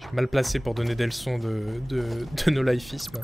je suis mal placé pour donner des leçons de, de, de no-lifisme.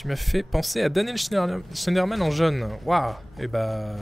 Tu m'as fait penser à Daniel Schneiderman en jeune. Waouh Et eh bah...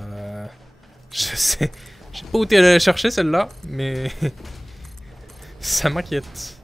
Je sais... Je sais pas où t'es allé la chercher celle-là, mais... Ça m'inquiète.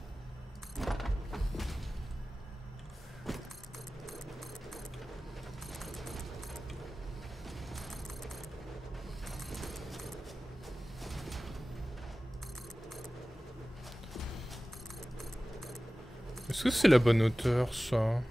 Est-ce que c'est la bonne hauteur, ça?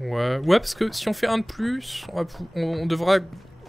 Ouais, parce que si on fait un de plus, on, devra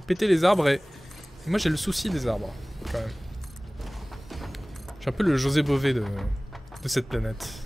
péter les arbres et... Moi, j'ai le souci des arbres, quand. J'ai un peu le José Bové de cette planète.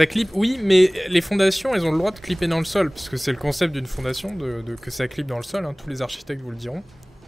Ça clip, oui, mais les fondations, elles ont le droit de clipper dans le sol, puisque c'est le concept d'une fondation, de, que ça clip dans le sol, hein. tous les architectes vous le diront.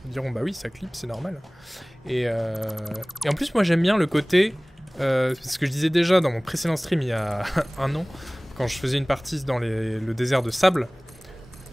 Ils diront, bah oui, ça clip, c'est normal. Et, euh, en plus, moi j'aime bien le côté, euh, ce que je disais déjà dans mon précédent stream il y a un an, quand je faisais une partie dans le désert de sable,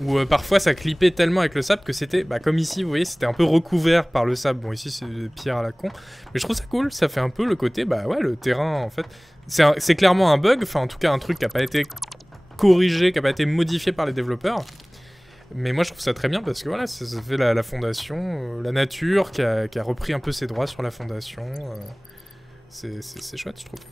où euh, parfois ça clippait tellement avec le sable que c'était, bah, comme ici, vous voyez, c'était un peu recouvert par le sable. Bon, ici c'est des pierres à la con, mais je trouve ça cool, ça fait un peu le côté, bah ouais, le terrain en fait. C'est clairement un bug, enfin en tout cas un truc qui n'a pas été corrigé, qui n'a pas été modifié par les développeurs. Mais moi je trouve ça très bien parce que voilà, ça, fait la, fondation, euh, la nature qui a, repris un peu ses droits sur la fondation. Euh, c'est chouette je trouve.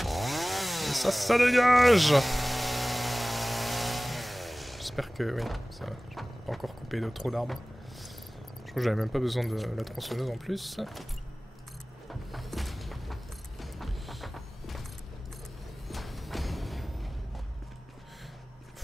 Et ça, ça dégage J'espère que, oui, ça pas encore coupé de trop d'arbres. Je crois que j'avais même pas besoin de la tronçonneuse en plus.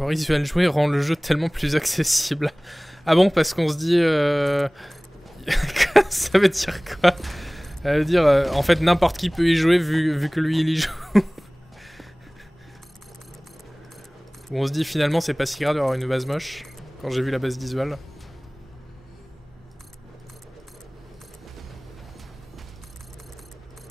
Visual jouer rend le jeu tellement plus accessible. Ah bon, parce qu'on se dit... Euh... ça veut dire quoi? Ça veut dire, euh, en fait, n'importe qui peut y jouer vu, vu que lui, il y joue. Ou on se dit, finalement, c'est pas si grave d'avoir une base moche, quand j'ai vu la base visuelle.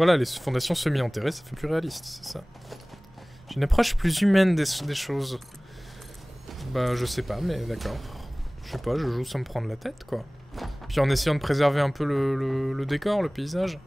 Voilà, les fondations semi-enterrées, ça fait plus réaliste, c'est ça. J'ai une approche plus humaine des, choses. Bah, je sais pas, mais d'accord. Je sais pas, je joue sans me prendre la tête, quoi. Puis en essayant de préserver un peu le, décor, le paysage.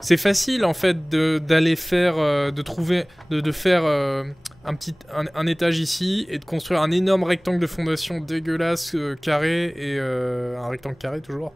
C'est facile, en fait, d'aller faire... Euh, de trouver... de, faire... Euh, un petit un, étage ici et de construire un énorme rectangle de fondation dégueulasse euh, carré et un rectangle carré toujours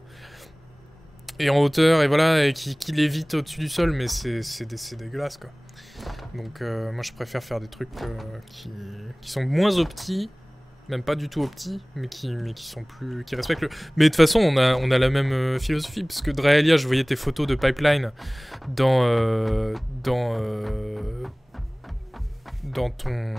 et en hauteur, et voilà, et qui, qui lévite au-dessus du sol, mais c'est dégueulasse, quoi. Donc euh, moi je préfère faire des trucs euh, qui, qui, sont moins optis, même pas du tout optis, mais qui, mais qui sont plus... qui respectent le... Mais de toute façon, on a, on a la même euh, philosophie, parce que Draelia, je voyais tes photos de pipeline dans... dans dans ton...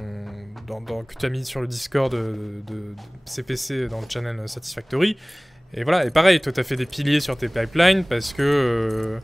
Dans, dans que tu as mis sur le Discord de, de, CPC dans le channel Satisfactory, et voilà, et pareil, toi t'as fait des piliers sur tes pipelines parce que euh,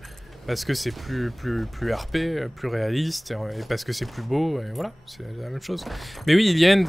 parce que c'est plus, plus, plus RP, plus réaliste, et, parce que c'est plus beau, et voilà, c'est la même chose. Mais oui, il y a une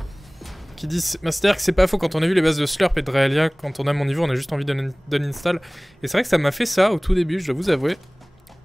qui dit Master que c'est pas faux, quand on a vu les bases de Slurp et de Realia, quand on a mon niveau, on a juste envie d'install. Et c'est vrai que ça m'a fait ça au tout début, je dois vous avouer.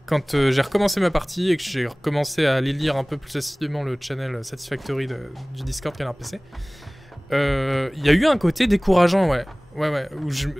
Quand euh, j'ai recommencé ma partie et que j'ai recommencé à aller lire un peu plus assidûment le channel Satisfactory du Discord qu'à PC, euh, il y a eu un côté décourageant, ouais. Ouais, ouais.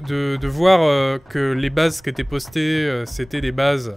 de, de, voir euh, que les bases qui étaient postées, euh, c'était des bases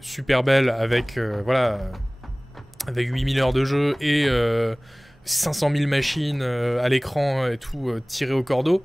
super belles avec, voilà, avec 8000 heures de jeu et 500 000 machines à l'écran et tout tirées au cordeau.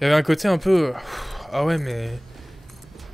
Il y avait un côté un peu... Ah ouais, mais...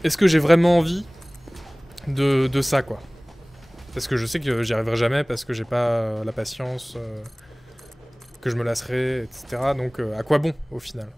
Est-ce que j'ai vraiment envie de, ça, quoi? Parce que je sais que j'y arriverai jamais parce que j'ai pas la patience que je me lasserai, etc. Donc euh, à quoi bon au final?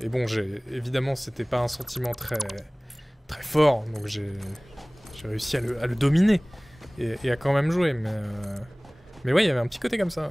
Et bon, j'ai évidemment c'était pas un sentiment très très fort, donc j'ai réussi à le, dominer et, à quand même jouer. Mais euh, mais ouais, il y avait un petit côté comme ça.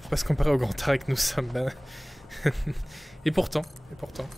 Faut pas se comparer au grand art que nous sommes. Ben. et pourtant, et pourtant.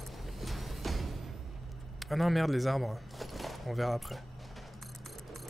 Ah non merde les arbres. On verra après.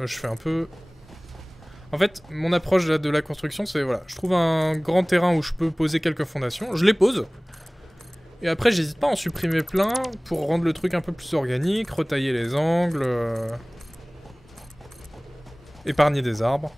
je fais un peu en fait, mon approche de la, construction, c'est voilà, je trouve un grand terrain où je peux poser quelques fondations, je les pose. Et après, j'hésite pas à en supprimer plein pour rendre le truc un peu plus organique, retailler les angles, euh, épargner des arbres.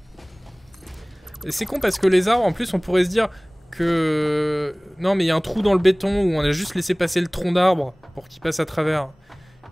Et c'est con parce que les arbres, en plus, on pourrait se dire que... Non, mais il y a un trou dans le béton où on a juste laissé passer le tronc d'arbre pour qu'il passe à travers.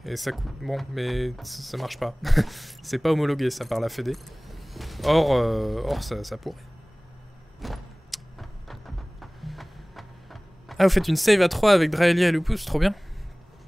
Et ça. Bon, mais ça, marche pas. c'est pas homologué, ça, par la Fédé. Or, euh, or ça, pourrait. Ah, vous faites une save à 3 avec Draelia et Lupus, trop bien.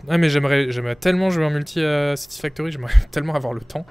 Ah, mais j'aimerais tellement jouer en multi à Satisfactory, j'aimerais tellement avoir le temps.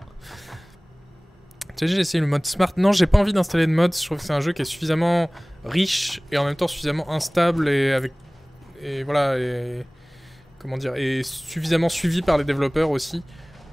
J'ai essayé le mode smart. Non, j'ai pas envie d'installer de mode, je trouve que c'est un jeu qui est suffisamment riche et en même temps suffisamment instable et avec. Et voilà, et. Comment dire Et suffisamment suivi par les développeurs aussi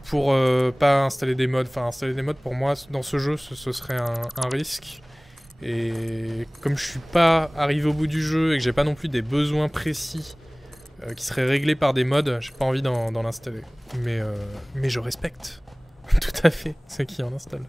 pour euh, pas installer des modes. Enfin, installer des modes pour moi dans ce jeu, ce, serait un, risque. Et comme je suis pas arrivé au bout du jeu et que j'ai pas non plus des besoins précis euh, qui seraient réglés par des modes, j'ai pas envie d'en installer. Mais, euh, mais je respecte tout à fait ceux qui en installent.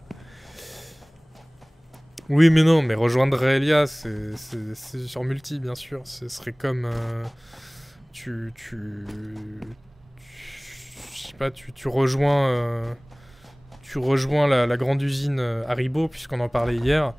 Oui, mais non, mais rejoindre Elia, c'est sur multi, bien sûr. Ce serait comme... Euh, tu... tu, je sais pas, tu, rejoins... Euh, tu rejoins la, grande usine euh, Haribo, puisqu'on en parlait hier,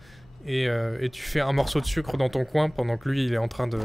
et, et, tu fais un morceau de sucre dans ton coin pendant que lui, il est en train de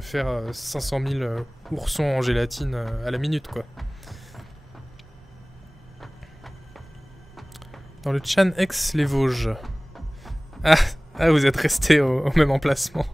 faire 500 000 oursons en gélatine à la minute, quoi. Dans le Chan X les Vosges. Ah, ah, vous êtes resté au, même emplacement.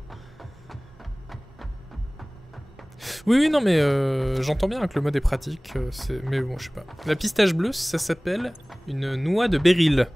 Oui, oui, non, mais euh, j'entends bien que le mode est pratique, euh, mais bon, je sais pas. La pistache bleue, ça s'appelle une noix de béryl.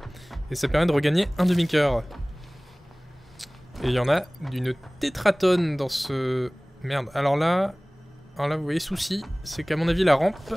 Et ça permet de regagner un demi-cœur. Et il y en a d'une tétratone dans ce... Merde, alors là... Alors là, vous voyez, souci, c'est qu'à mon avis, la rampe...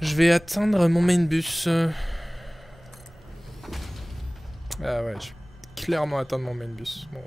Je vais atteindre mon main bus. Ah ouais, je vais clairement atteindre mon main bus. Bon,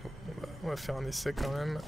on va, faire un essai quand même.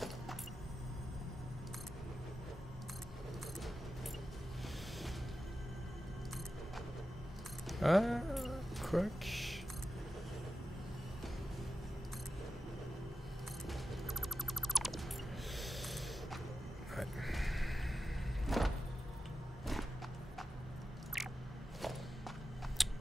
Ah, quoi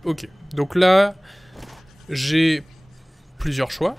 Ok, donc là, j'ai plusieurs choix.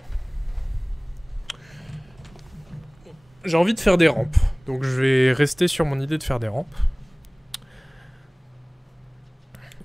J'ai envie de faire des rampes. Donc je vais rester sur mon idée de faire des rampes.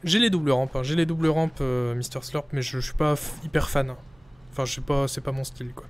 J'ai les doubles rampes, hein. j'ai les doubles rampes euh, Mr. Slurp, mais je, suis pas hyper fan. Enfin, je sais pas, c'est pas mon style quoi.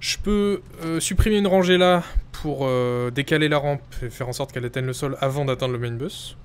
Je peux euh, supprimer une rangée là pour euh, décaler la rampe et faire en sorte qu'elle atteigne le sol avant d'atteindre le main bus.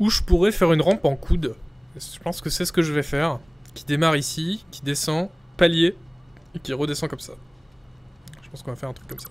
Ou je pourrais faire une rampe en coude. Je pense que c'est ce que je vais faire. Qui démarre ici, qui descend, palier, et qui redescend comme ça. Je pense qu'on va faire un truc comme ça.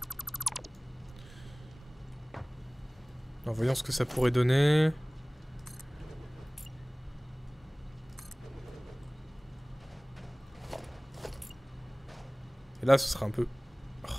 Alors voyons ce que ça pourrait donner. Et là, ce sera un peu... Oh.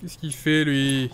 Qu'est-ce qu'il fait, lui?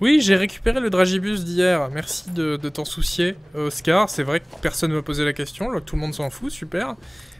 Oui, j'ai récupéré le Dragibus d'hier. Merci de, t'en soucier, Oscar. C'est vrai que personne ne m'a posé la question, tout le monde s'en fout, super.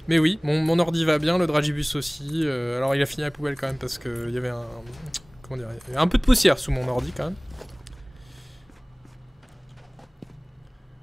Mais oui, mon, ordi va bien, le Dragibus aussi. Euh, alors il a fini à la poubelle quand même parce qu'il y avait un... Comment dire un peu de poussière sous mon ordi quand même.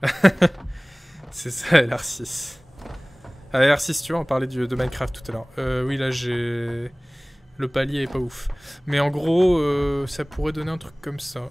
C'est ça, LR6. Ah, LR6, tu vois, on parlait de Minecraft tout à l'heure. Euh, oui, là j'ai... Le palier est pas ouf. Mais en gros, euh, ça pourrait donner un truc comme ça.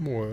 Ouais.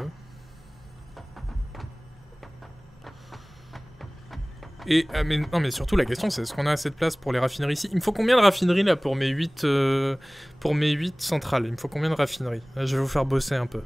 Et, ah, mais, non, mais surtout, la question, c'est est-ce qu'on a assez de place pour les raffineries ici? Il me faut combien de raffineries, là, pour mes 8, euh, pour mes 8 centrales? Il me faut combien de raffineries? Je vais vous faire bosser un peu.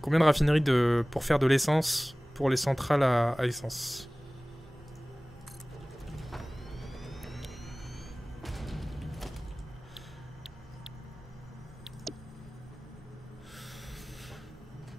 Combien de raffineries de, pour faire de l'essence? Pour les centrales à, essence.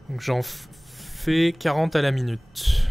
Donc j'en fais 40 à la minute.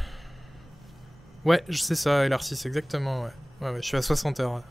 Ouais, je sais ça, LR6, exactement, ouais. Ouais, ouais, je suis à 60 heures.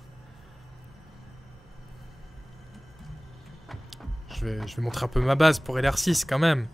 Je vais, je vais montrer un peu ma base pour LR6, quand même.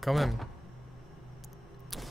Quand même.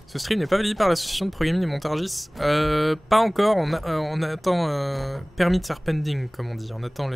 Ce stream n'est pas validé par l'association de programming et Montargis. Euh, pas encore, on, euh, on attend euh, faire pending, comme on dit. On attend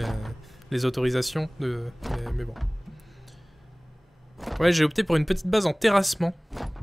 les, autorisations, de, mais, bon. Ouais, j'ai opté pour une petite base en terrassement.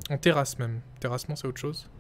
En terrasse même. Terrassement, c'est autre chose.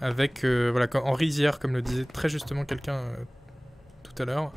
avec, euh, voilà, en rizière, comme le disait très justement quelqu'un euh, tout à l'heure,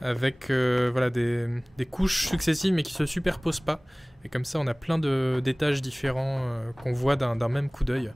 avec, voilà, des, des, couches successives mais qui se superposent pas. Et comme ça, on a plein d'étages différents qu'on voit d'un même coup d'œil.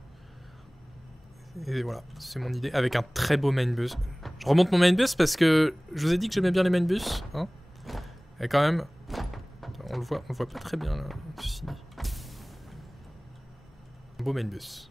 Et voilà, c'est mon idée, avec un très beau main bus. Je remonte mon main bus parce que je vous ai dit que j'aimais bien les main bus, hein. Et quand même, on le voit, on le voit pas très bien là, Un beau main bus.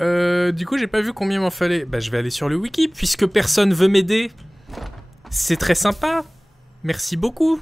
Euh, du coup, j'ai pas vu combien il m'en fallait. Bah, je vais aller sur le wiki, puisque personne veut m'aider. C'est très sympa. Merci beaucoup.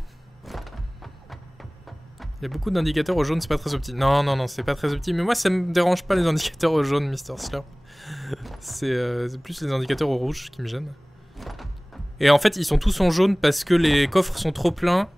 Il y a beaucoup d'indicateurs au jaune, c'est pas très optique. Non, non, non, c'est pas très optique. Mais moi, ça me dérange pas les indicateurs au jaune, Mister Slurp. Euh, c'est plus les indicateurs au rouge qui me gênent. Et en fait, ils sont tous en jaune parce que les coffres sont trop pleins.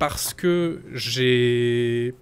Parce que j'ai...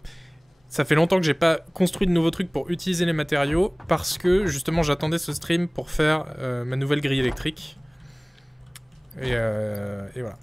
Ça fait longtemps que j'ai pas construit de nouveaux trucs pour utiliser les matériaux. Parce que, justement, j'attendais ce stream pour faire euh, ma nouvelle grille électrique. Et, euh, et voilà.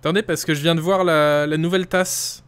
Attendez, parce que je viens de voir la, nouvelle tasse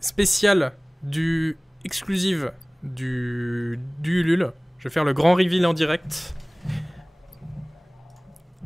spéciale du exclusive du, du Ulule. Je vais faire le grand reveal en direct.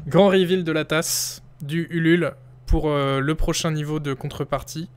Grand reveal de la tasse du Ulule pour euh, le prochain niveau de contrepartie.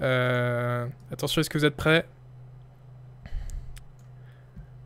Euh, attention, est-ce que vous êtes prêts?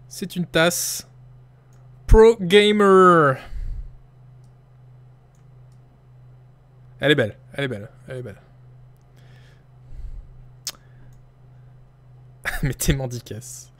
C'est une tasse Pro Gamer. Elle est belle, elle est belle, elle est belle. Mais t'es mendicasse.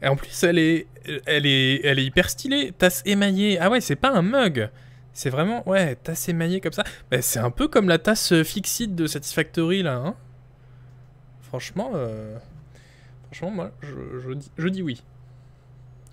Et en plus, elle est, elle est, hyper stylée. Tasse émaillée. Ah ouais, c'est pas un mug. C'est vraiment, ouais, tasse émaillée comme ça. Bah, c'est un peu comme la tasse Fixit de Satisfactory là. Hein franchement, euh... franchement, moi, je dis oui.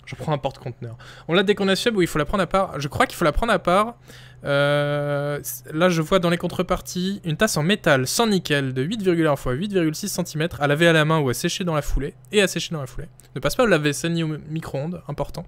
Je prends un porte-conteneur. On l'a dès qu'on a où il faut la prendre à part. Je crois qu'il faut la prendre à part. Euh, là, je vois dans les contreparties une tasse en métal sans nickel de 8,1 x 8,6 cm à laver à la main ou à sécher dans la foulée. Et à sécher dans la foulée. Ne passe pas au lave-vaisselle ni au micro-ondes, important.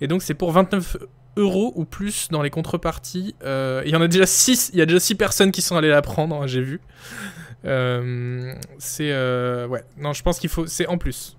Et donc, c'est pour 29 euros ou plus dans les contreparties. Euh, il y en a déjà 6. Il y a déjà 6 personnes qui sont allées la prendre, hein, j'ai vu. Euh, c'est. ouais, non, je pense qu'il faut. C'est en plus.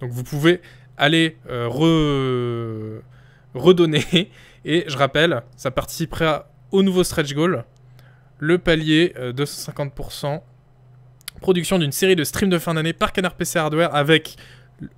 Donc, vous pouvez aller euh, redonner. Et je rappelle, ça participera au nouveau stretch goal. Le palier 250%. Euh, Production d'une série de streams de fin d'année par Canard PC Hardware avec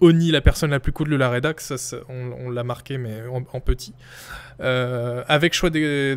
Oni, la personne la plus cool de la rédac, on, l'a marqué mais en, petit. Euh, avec choix des...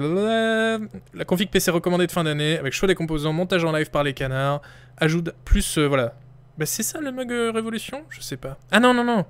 La config PC recommandée de fin d'année, avec choix des composants, montage en live par les canards, ajoute plus... voilà. Bah c'est ça le mug Révolution? Je sais pas. Ah non, non, non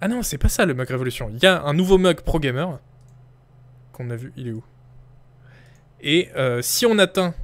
ah non, c'est pas ça le mug Révolution. Il y a un nouveau mug Pro Gamer. Qu'on a vu, il est où? Et euh, si on atteint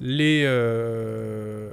les... Euh...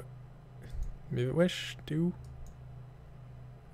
Mais wesh, t'es où?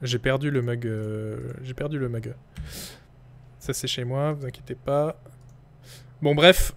J'ai perdu le mug... Euh, j'ai perdu le mug. Ça c'est chez moi, vous inquiétez pas. Bon bref,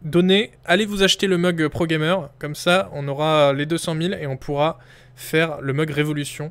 donnez, allez vous acheter le mug Pro Gamer. Comme ça, on aura les 200 000 et on pourra faire le mug Révolution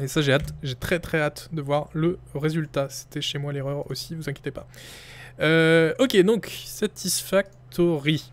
et ça, j'ai hâte, j'ai très très hâte de voir le résultat. C'était chez moi l'erreur aussi, vous inquiétez pas. Euh, ok, donc, Satisfactory.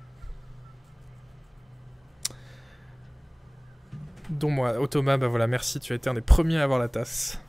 Dont moi, Automa, bah voilà, merci, tu as été un des premiers à avoir la tasse.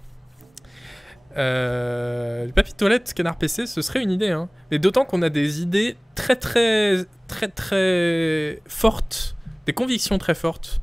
Euh, le papier toilette canard PC, ce serait une idée. Hein. Et d'autant qu'on a des idées très très très très fortes, des convictions très fortes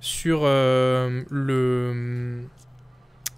sur euh, le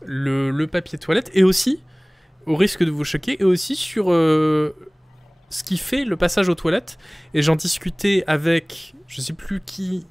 le, papier toilette et aussi, au risque de vous choquer, et aussi sur euh, ce qui fait le passage aux toilettes. Et j'en discutais avec, je sais plus qui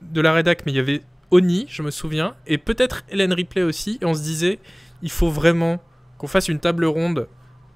de la rédac, mais il y avait Oni, je me souviens, et peut-être Hélène Ripley aussi, et on se disait, il faut vraiment qu'on fasse une table ronde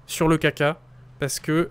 sur le caca, parce que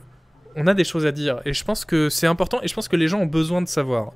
on a des choses à dire, et je pense que c'est important, et je pense que les gens ont besoin de savoir.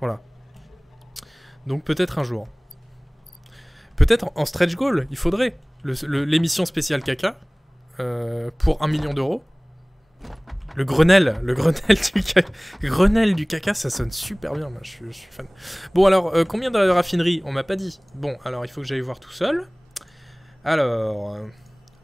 Voilà. Donc peut-être un jour. Peut-être en stretch goal, il faudrait l'émission spéciale caca euh, pour un million d'euros. Le Grenelle, le Grenelle du caca. Du caca, ça sonne super bien, je suis, fan. Bon, alors, euh, combien de raffineries? On m'a pas dit. Bon, alors, il faut que j'aille voir tout seul. Alors,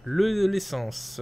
le l'essence.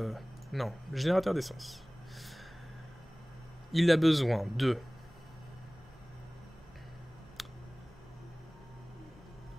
Non, générateur d'essence. Il a besoin de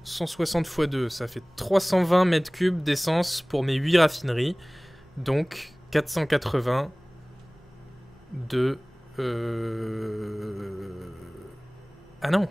160 x 2, ça fait 320 mètres cubes d'essence pour mes 8 raffineries. Donc 480 de... Euh... Ah non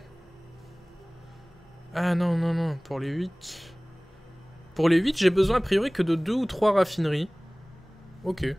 Ah non, non, non, pour les 8... Pour les 8, j'ai besoin a priori que de 2 ou 3 raffineries. Ok.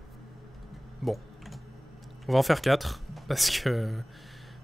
Bon. On va en faire 4, parce que...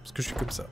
Parce que je suis comme ça.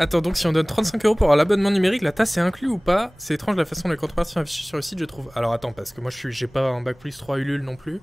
Attends, donc si on donne 35 euros pour avoir l'abonnement numérique, la tasse est inclus ou pas? C'est étrange la façon dont les contreparties sont affichées sur le site, je trouve. Alors attends, parce que moi je j'ai pas un bac plus 3 Ulule non plus.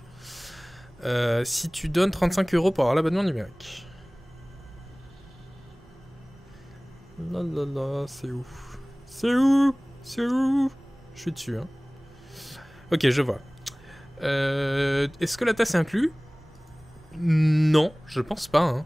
Euh, si tu donnes 35 euros pour avoir l'abonnement numérique. La la la, c'est où? C'est où? C'est où? Je suis dessus, hein. Ok, je vois. Euh, Est-ce que la tasse est inclus Non, je pense pas, hein.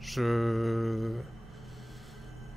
Je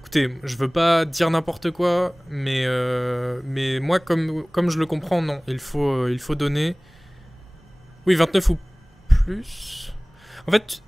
écoutez, je veux pas dire n'importe quoi, mais, euh, mais moi, comme, comme je le comprends, non. Il faut, euh, il faut donner... Oui, 29 ou plus. En fait,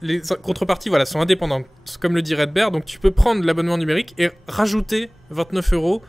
les contreparties voilà, sont indépendantes, comme le dit Redbear. Donc tu peux prendre l'abonnement numérique et rajouter 29 euros.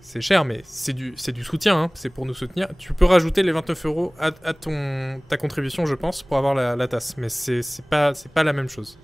C'est cher, mais c'est du, du soutien, hein. c'est pour nous soutenir. Tu peux rajouter les 29 euros à, ton, ta contribution, je pense, pour avoir la, tasse. Mais c'est pas, pas la même chose.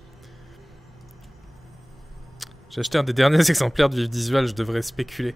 J'ai acheté un des derniers exemplaires de Visual, je devrais spéculer.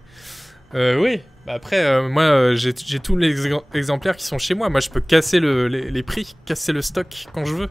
Euh, oui, bah après, euh, moi, euh, j'ai tous les exemplaires qui sont chez moi. Moi, je peux casser les, prix, casser le stock quand je veux.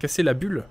Casser la bulle.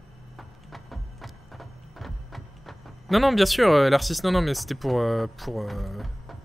Non, non, bien sûr, l'Ar6, non, non, mais c'était pour, pour,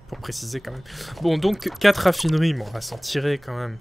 pour préciser quand même. Bon, donc, 4 raffineries, bon, on va s'en tirer quand même.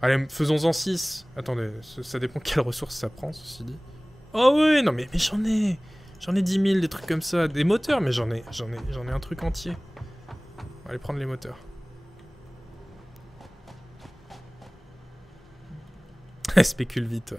Allez, faisons-en 6. Attendez, ça, dépend quelle ressource ça prend, ceci dit. Oh oui, non, mais j'en ai... J'en ai 10 000, des trucs comme ça. Des moteurs, mais j'en ai, j'en ai, j'en ai un truc entier. On va aller prendre les moteurs. Spécule vite.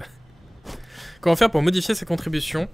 Comment faire pour modifier sa contribution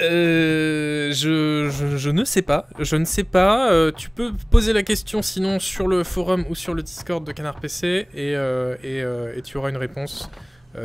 euh, je, je, ne sais pas, je ne sais pas. Euh, tu peux poser la question sinon sur le forum ou sur le Discord de Canard PC et, euh, et, et tu auras une réponse.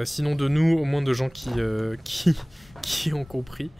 sinon de nous, au moins de gens qui, qui, qui ont compris.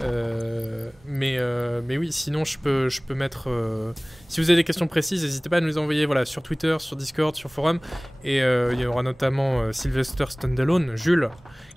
Euh, mais, euh, mais oui, sinon je peux, je peux mettre... Euh, si vous avez des questions précises, n'hésitez pas à nous les envoyer voilà, sur Twitter, sur Discord, sur Forum. Et il y aura notamment Sylvester Standalone, Jules,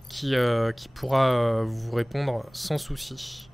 qui, qui pourra vous répondre sans souci.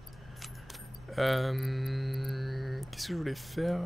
Qu'est-ce que je voulais faire?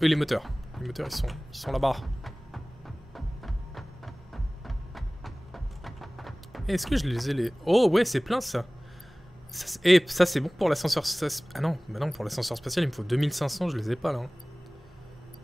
Oui, les moteurs. Les moteurs, ils sont, ils sont là-bas. Est-ce que je les ai les... Oh ouais, c'est plein ça. Et ça c'est bon pour l'ascenseur... Ah non, bah non, pour l'ascenseur spatial il me faut 2500, je les ai pas là. Hein.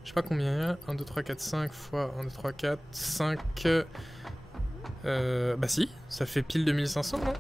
Je sais pas combien il y a. 1, 2, 3, 4, 5 fois 1, 2, 3, 4, 5... Euh... Bah si, ça fait pile 2500 non?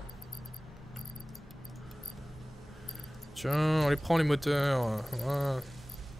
Tiens, on les prend les moteurs.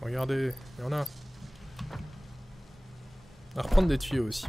Regardez, il y en a. Va reprendre des tuyaux aussi.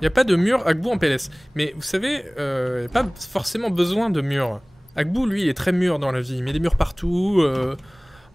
Il n'y a pas de mur Agbu en PLS. Mais vous savez, euh, il n'y a pas forcément besoin de mur. Agbu, lui, il est très mûr dans la vie. Il met des murs partout, euh,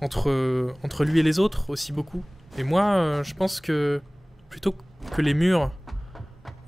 entre, entre lui et les autres aussi beaucoup. Et moi, euh, je pense que plutôt que les murs,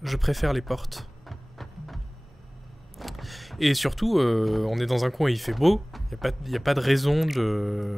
je préfère les portes. Et surtout, on est dans un coin où il fait beau. Il n'y a, pas de raison de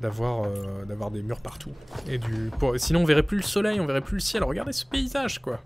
d'avoir d'avoir des murs partout. Et du, sinon on verrait plus le soleil, on verrait plus le ciel. Regardez ce paysage quoi.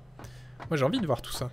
Moi j'ai envie de voir tout ça.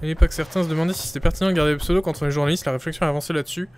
À l'époque, certains se demandaient si c'était pertinent de garder le pseudo quand on est journaliste. La réflexion a avancé là-dessus.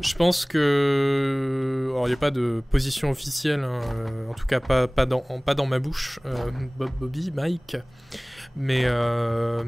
Je pense que... Alors, il n'y a pas de position officielle, hein, euh, en tout cas pas, pas, dans, pas dans ma bouche, euh, Bob, Bobby, Mike. Mais euh,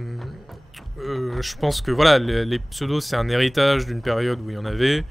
je pense que voilà, les, pseudos c'est un héritage d'une période où il y en avait.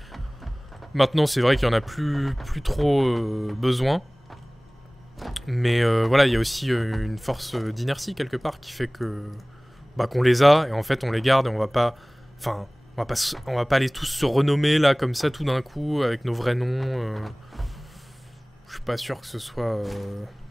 Maintenant c'est vrai qu'il n'y en a plus, plus trop besoin. Mais euh, voilà, il y a aussi euh, une force d'inertie quelque part qui fait que bah, qu'on les a et en fait on les garde et on va pas. Enfin, On va pas, on va pas aller tous se renommer là comme ça tout d'un coup avec nos vrais noms. Euh. Je suis pas sûr que ce soit... Euh,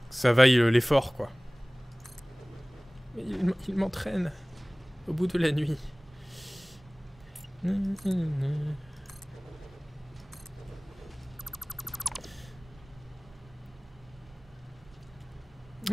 que ça vaille l'effort quoi. Il, il m'entraîne au bout de la nuit.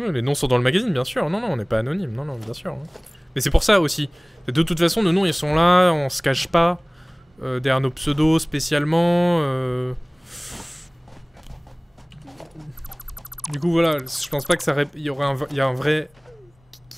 les noms sont dans le magazine, bien sûr. Non, non, on n'est pas anonyme. Non, non, bien sûr. Hein. Mais c'est pour ça aussi. De toute façon, nos noms, ils sont là. On se cache pas euh, derrière nos pseudos spécialement. Euh. Du coup, voilà. Je pense pas que ça y aurait y a un vrai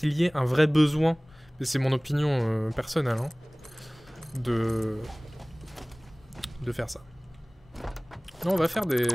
qu'il y ait un vrai besoin. Mais c'est mon opinion euh, personnelle. Hein, de de faire ça. Non, on va faire des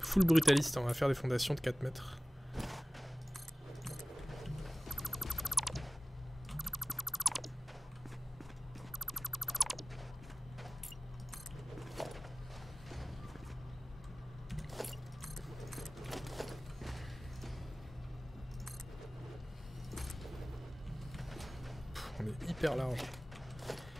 full brutalistes. On va faire des fondations de 4 mètres.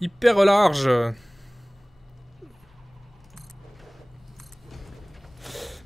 Hyper large.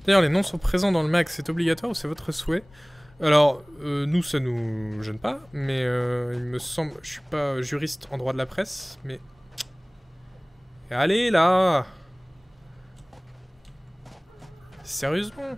D'ailleurs, les noms sont présents dans le mag, c'est obligatoire ou c'est votre souhait? Alors, euh, nous, ça nous gêne pas, mais euh, il me semble... Je suis pas juriste en droit de la presse, mais... Allez, là! Sérieusement?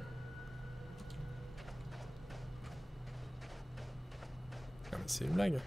C'est une blague.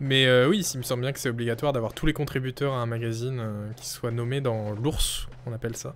Mais euh, oui, il me semble bien que c'est obligatoire d'avoir tous les contributeurs à un magazine euh, qui soient nommés dans l'ours, on appelle ça.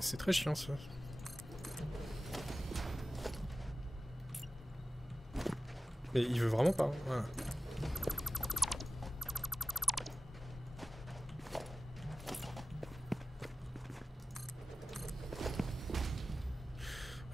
C'est très chiant ça. Mais il veut vraiment pas. Hein.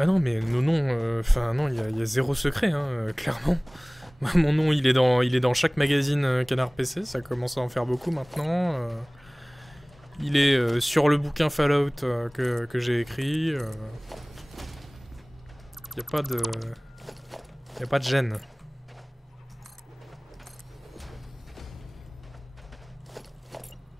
Ah non, mais nos noms, euh, enfin non, il y, a zéro secret, hein, euh, clairement. Mon nom, il est dans, il est dans chaque magazine euh, Canard PC, ça commence à en faire beaucoup maintenant. il est sur le bouquin Fallout que, que j'ai écrit. Il n'y a pas de... Il a pas de gêne.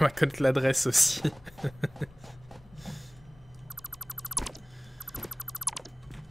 J'aimerais connaître l'adresse aussi.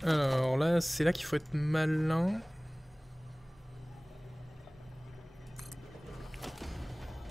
Alors là, c'est là qu'il faut être malin.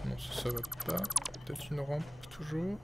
Non, ça, ça va pas. Peut-être une rampe, toujours.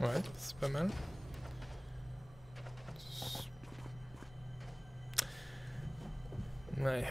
Ouais, c'est pas mal. Ouais.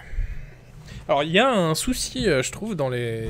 Alors, il y a un souci, euh, je trouve, dans les...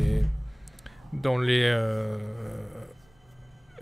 Dans les... Euh...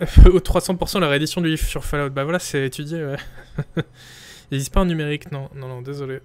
300% la réédition du livre sur Fallout. Bah voilà, c'est étudié, ouais. il n'existe pas en numérique, non. Non, non, désolé.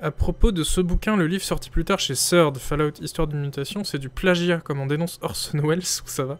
À propos de ce bouquin, le livre sorti plus tard chez Third, Fallout Histoire d'une mutation, c'est du plagiat, comme on dénonce Orson Welles, ou ça va.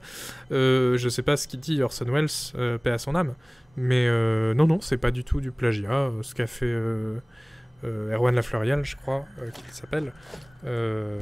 Euh, je sais pas ce qu'il dit Orson Welles, euh, paix à son âme. Mais euh, non, non, c'est pas du tout du plagiat. Euh, ce qu'a fait euh, Erwan Lafleurial, je crois qu'il s'appelle. on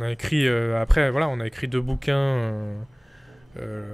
a écrit après, voilà, on a écrit deux bouquins,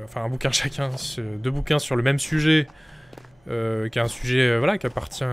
enfin un bouquin chacun, deux bouquins sur le même sujet. Euh, qui est un sujet voilà qui appartient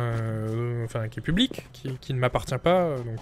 enfin qui est public qui, qui ne m'appartient pas donc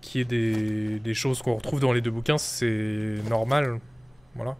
qui est des, des choses qu'on retrouve dans les deux bouquins c'est normal voilà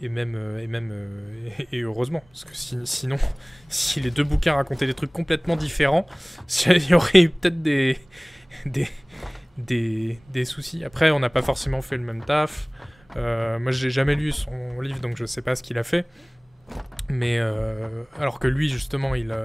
et même, euh, et, même euh, et, heureusement, parce que sinon, si les deux bouquins racontaient des trucs complètement différents, il y aurait peut-être des, des, des, des, soucis. Après, on n'a pas forcément fait le même taf. Euh, moi, j'ai jamais lu son livre, donc je sais pas ce qu'il a fait. Mais alors que lui, justement, il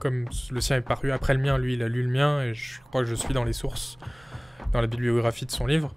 comme le sien est paru après le mien, lui, il a lu le mien, et je crois que je suis dans les sources, dans la bibliographie de son livre.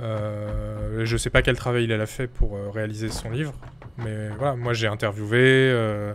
Euh, je sais pas quel travail il a fait pour euh, réaliser son livre. Mais voilà, moi j'ai interviewé, euh,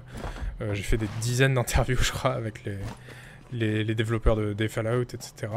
euh, j'ai fait des dizaines d'interviews, avec les, développeurs de, des Fallout, etc.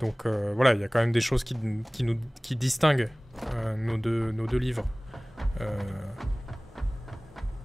donc voilà, il y a quand même des choses qui, nous distinguent nos, deux, livres.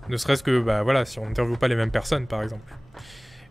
Ne serait-ce que, bah voilà, si on n'interviewe pas les mêmes personnes, par exemple.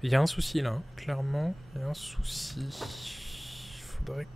Il y a un souci là, hein, clairement. Il y a un souci. Il faudrait.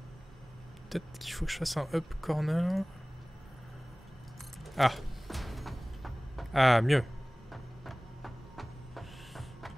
Peut-être qu'il faut que je fasse un up corner. Ah. Ah, mieux.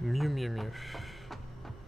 Mieux, mieux, mieux.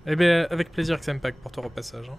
Eh ben, avec plaisir que ça me pack pour ton repassage. hein.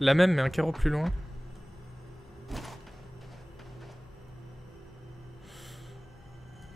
La même, mais un carreau plus loin.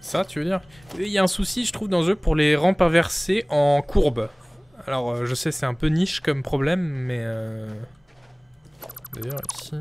Ça, tu veux dire? Il y a un souci, je trouve, dans le jeu pour les rampes inversées en courbe. Alors, euh, je sais, c'est un peu niche comme problème, mais... euh, D'ailleurs, ici...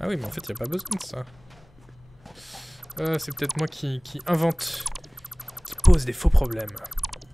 Ah oui, mais en fait, il n'y a pas besoin de ça. Euh, c'est peut-être moi qui, invente, qui pose des faux problèmes.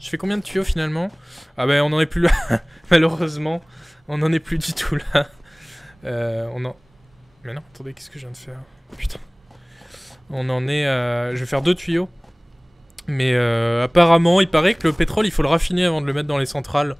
Je fais combien de tuyaux finalement? Ah ben, on en est plus là, malheureusement. On en est plus du tout là. Euh, on en... Mais non, attendez, qu'est-ce que je viens de faire? Putain. On en est à... Je vais faire deux tuyaux. Mais euh, apparemment, il paraît que le pétrole, il faut le raffiner avant de le mettre dans les centrales.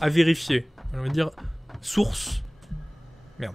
À vérifier. On va dire source. Merde.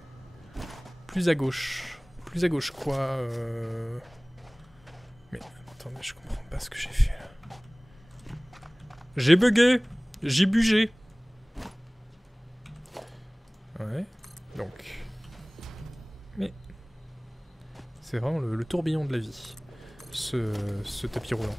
Plus à gauche. Plus à gauche quoi euh... Mais attendez, je comprends pas ce que j'ai fait là. J'ai bugué J'ai bugé Ouais. Donc. Mais. C'est vraiment le, le tourbillon de la vie. Ce, tapis roulant.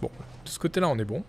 Bon, de ce côté-là, on est bon.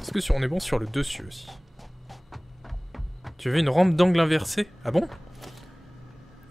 Est-ce que sur, on est bon sur le dessus aussi? Tu avais une rampe d'angle inversé? Ah bon?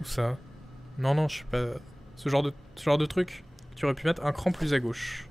Où ça? Non, non, je sais pas... Ce genre de, ce genre de truc Tu aurais pu mettre un cran plus à gauche.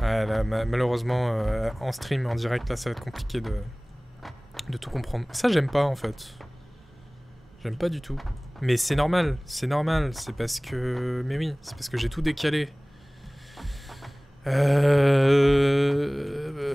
Ah, là, ma- malheureusement, euh, en stream, en direct, là, ça va être compliqué de, de tout comprendre. Ça, j'aime pas, en fait. J'aime pas du tout. Mais c'est normal, c'est normal. C'est parce que... Mais oui, c'est parce que j'ai tout décalé. Euh...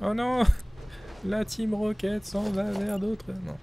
Oh non La Team Rocket s'en va vers d'autres... Non.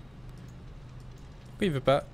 Pourquoi il veut pas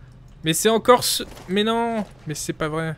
Mais c'est encore ce... Mais non Mais c'est pas vrai.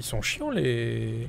Ils sont chiants les...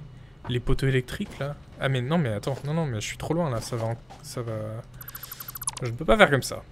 Les poteaux électriques là. Ah mais non mais attends, non non mais je suis trop loin là, ça va... en- Ça va... Je ne peux pas faire comme ça.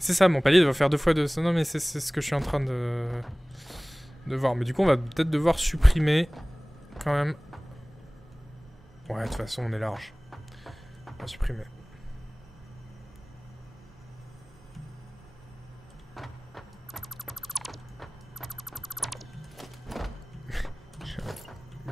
C'est ça, mon palier doit faire deux fois deux. Non mais c'est ce que je suis en train de... De voir. Mais du coup on va peut-être devoir supprimer quand même. Ouais, de toute façon on est large. On va supprimer.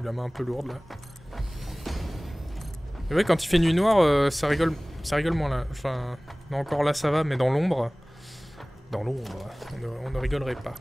La main un peu lourde là. C'est vrai quand il fait nuit noire, euh, ça rigole, ça rigole moins là. Enfin, non encore là ça va, mais dans l'ombre, dans l'ombre, on ne, rigolerait pas.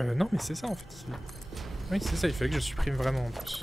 Euh, non mais c'est ça en fait. Oui c'est ça, il fallait que je supprime vraiment en plus.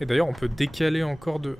Et d'ailleurs on peut décaler encore de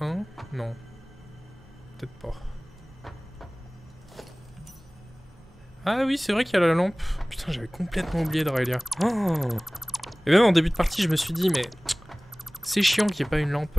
1 Non. Peut-être pas. Ah oui, c'est vrai qu'il y a la lampe. Putain, j'avais complètement oublié de Raelia. Oh Et même en début de partie, je me suis dit, mais c'est chiant qu'il n'y ait pas une lampe.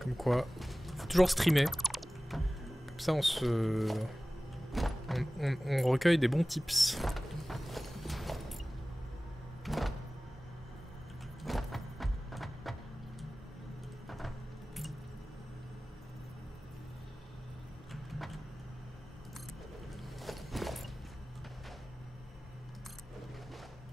Comme quoi, faut toujours streamer. Comme ça, on se... On, on- on recueille des bons tips.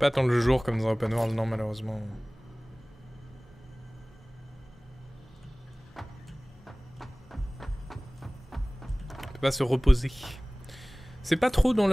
Pas attendre le jour comme dans Open World, non, malheureusement. On peut pas se reposer. C'est pas trop dans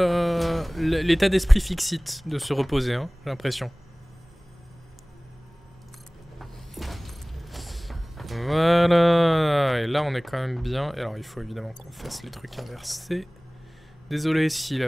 l'état d'esprit fixite de se reposer, hein, j'ai l'impression. Voilà, et là on est quand même bien. Alors il faut évidemment qu'on fasse les trucs inversés. Désolé si,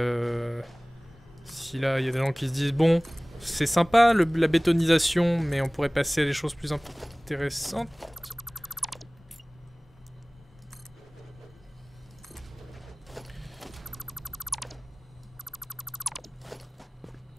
si là il y a des gens qui se disent bon, c'est sympa la bétonisation, mais on pourrait passer à des choses plus intéressantes.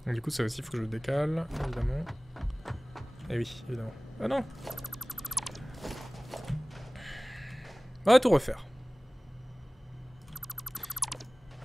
Du coup ça aussi il faut que je le décale, évidemment. Eh oui, évidemment. Ah non On va tout refaire.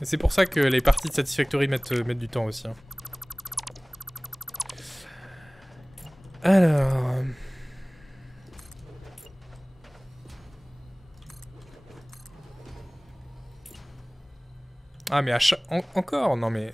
C'est pour ça que les parties de Satisfactory mettent, euh, du temps aussi. Hein. Alors... Ah mais à chaque... encore? Non mais...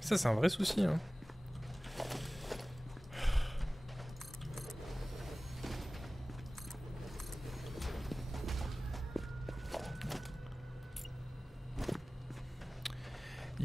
Ça c'est un vrai souci hein.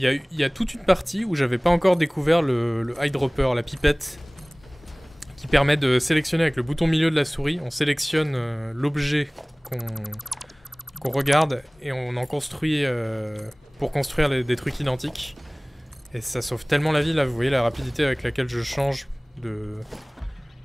Il y, a, toute une partie où j'avais pas encore découvert le, le eyedropper, la pipette, qui permet de sélectionner avec le bouton milieu de la souris. On sélectionne euh, l'objet qu'on regarde et on en construit euh, pour construire des trucs identiques. Et ça sauve tellement la vie là, vous voyez la rapidité avec laquelle je change de,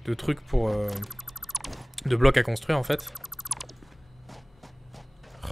de trucs pour... Euh, de blocs à construire en fait.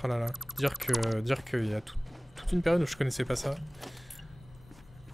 Oh là là, dire que dire qu'il y a tout, une période où je connaissais pas ça.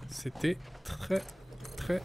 C'était très, très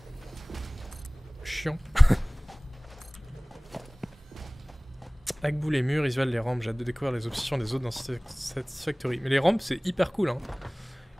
chiant. Agboul les murs, Isval les rampes, j'ai hâte de découvrir les options des autres dans Satisfactory. Mais les rampes, c'est hyper cool. Hein.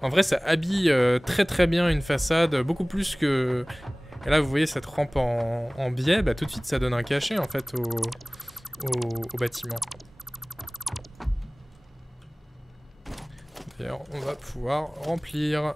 En vrai, ça habille euh, très très bien une façade, beaucoup plus que... Et là, vous voyez cette rampe en, biais, bah, tout de suite, ça donne un cachet en fait au bâtiment. D'ailleurs, on va pouvoir remplir.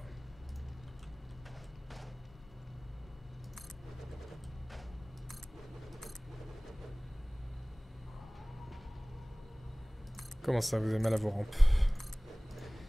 Comment ça, vous avez mal à vos rampes?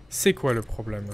C'est quoi le problème?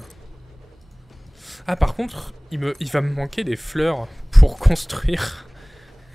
Ah, par contre, il, me, il va me manquer des fleurs pour construire.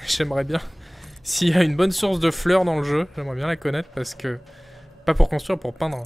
J'aimerais bien... S'il y a une bonne source de fleurs dans le jeu, j'aimerais bien la connaître parce que... Pas pour construire, pour peindre.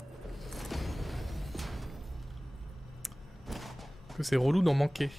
C'est relou d'en manquer.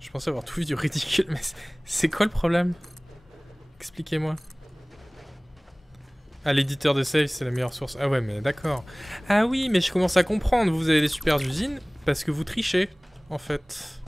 Je pensais avoir tout vu du ridicule, mais c'est quoi le problème? Expliquez-moi. Ah, l'éditeur de save, c'est la meilleure source. Ah ouais, mais d'accord. Ah oui, mais je commence à comprendre. Vous avez des super usines parce que vous trichez, en fait.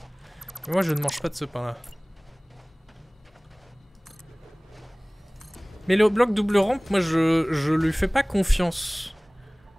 moi, je ne mange pas de ce pain-là. Mais le bloc double rampe, moi, je, je lui fais pas confiance.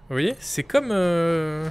Vous voyez C'est comme... Euh,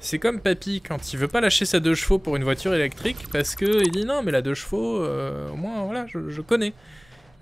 c'est comme Papy quand il veut pas lâcher sa deux chevaux pour une voiture électrique parce que il dit non mais la deux chevaux, euh, au moins voilà, je, je connais.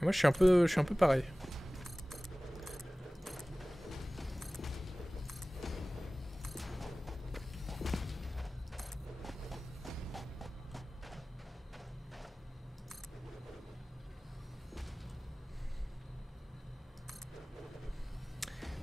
moi je suis un peu, je suis un peu pareil.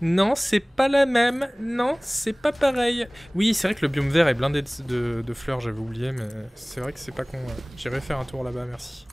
Non, c'est pas la même. Non, c'est pas pareil. Oui, c'est vrai que le biome vert est blindé de, fleurs, j'avais oublié, mais c'est vrai que c'est pas con. J'irai faire un tour là-bas, merci.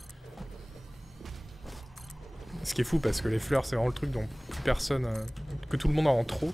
Ce qui est fou, parce que les fleurs, c'est vraiment le truc dont plus personne... Euh, que tout le monde en rend trop.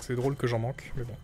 C'est drôle que j'en manque, mais bon.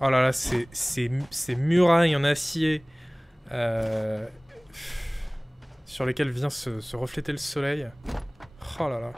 Oh là là, ces murailles en acier... Euh, sur lesquels vient se, refléter le soleil. Oh là là.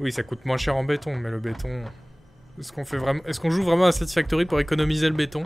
Oui, ça coûte moins cher en béton, mais le béton... Est-ce qu'on fait vraiment... Est-ce qu'on joue vraiment à Satisfactory pour économiser le béton?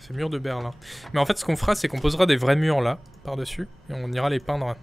C'est mur de Berlin. Mais en fait, ce qu'on fera, c'est qu'on posera des vrais murs là, par-dessus, et on ira les peindre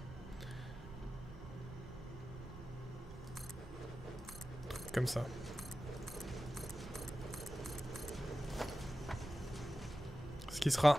ça. Ce qui sera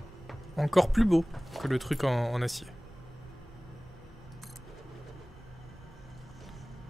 encore plus beau que le truc en, acier.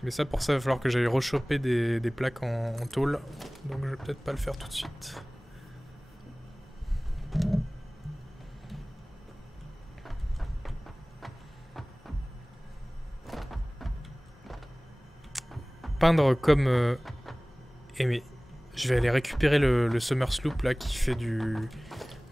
Mais ça, pour ça, il va falloir que j'aille rechoper des, plaques en tôle. Donc je vais peut-être pas le faire tout de suite. Comme... Euh... Eh mais... Je vais aller récupérer le, Summer Sloop là qui fait du...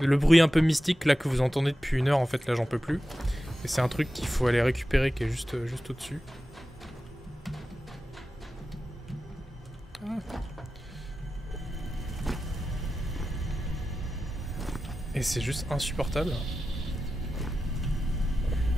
Le bruit un peu mystique là que vous entendez depuis une heure en fait là j'en peux plus. Et c'est un truc qu'il faut aller récupérer qui est juste, juste au-dessus. Ah. Et c'est juste insupportable.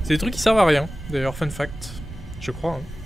C'est des trucs qui servent à rien, d'ailleurs, fun fact. Je crois. Hein.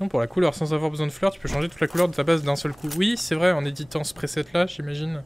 Sinon, pour la couleur, sans avoir besoin de fleurs, tu peux changer toute la couleur de ta base d'un seul coup. Oui, c'est vrai, en éditant ce preset-là, j'imagine.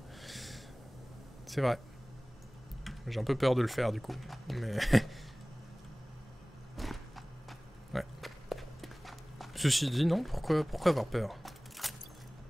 C'est vrai. J'ai un peu peur de le faire, du coup. Mais... ouais. Ceci dit, non, pourquoi, pourquoi avoir peur?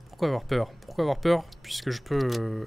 Pourquoi avoir peur? Pourquoi avoir peur Puisque je peux...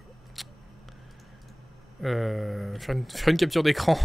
Euh, faire, une, faire une capture d'écran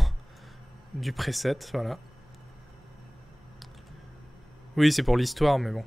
du preset, voilà. Oui, c'est pour l'histoire, mais bon.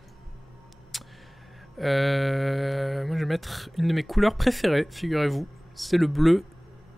Euh, moi, je vais mettre une de mes couleurs préférées, figurez-vous. C'est le bleu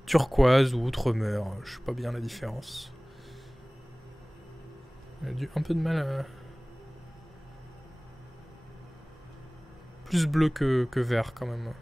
turquoise ou outremer. Je sais pas bien la différence. J'ai un peu de mal à... Plus bleu que, que vert, quand même.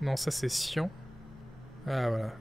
Non, ça, c'est cyan. Ah, voilà.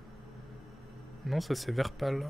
Non, ça, c'est vert pâle.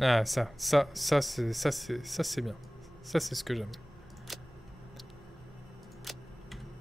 Ah, ça, ça, ça, c'est, ça, c'est, ça, c'est bien. Ça, c'est ce que j'aime.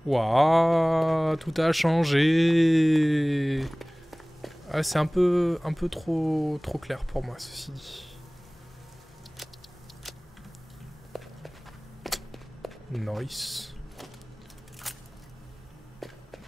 Waouh, tout a changé. Ah, c'est un peu, un peu trop, trop clair pour moi, ceci dit. Nice.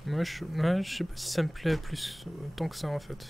Moi, je, ouais, je sais pas si ça me plaît plus tant que ça en fait.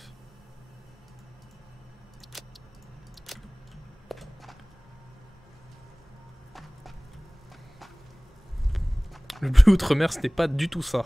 Le bleu outre-mer, c'était pas du tout ça.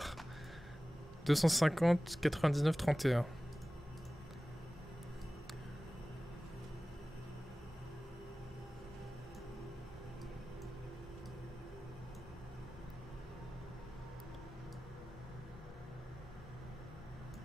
250, 99, 31.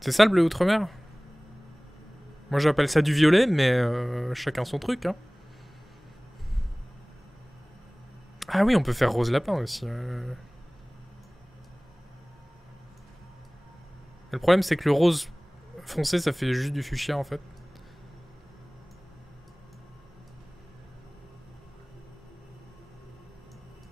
C'est ça le bleu outre-mer? Moi j'appelle ça du violet, mais euh, chacun son truc. Hein. Ah oui, on peut faire rose lapin aussi. Le problème, c'est que le rose foncé, ça fait juste du fuchsia, en fait.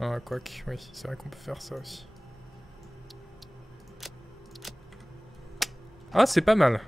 Ah, quoique, oui, c'est vrai qu'on peut faire ça aussi. Ah, c'est pas mal.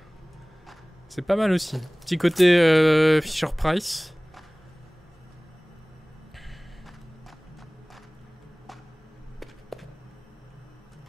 C'est pas mal aussi. Petit côté euh, Fisher Price.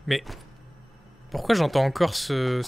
Mais pourquoi j'entends encore ce,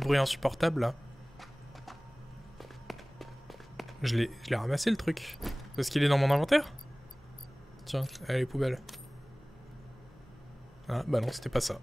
bruit insupportable là Je l'ai ramassé le truc. Parce qu'il est dans mon inventaire Tiens, allez poubelle. Ah bah non, c'était pas ça.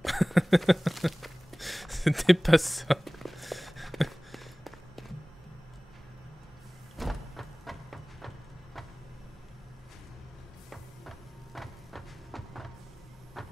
c'était pas ça.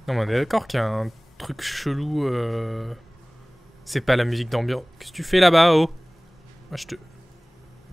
non mais on est d'accord qu'il y a un truc chelou. Euh... C'est pas la musique d'ambiance. Qu'est-ce que tu fais là-bas, oh? Moi, je te...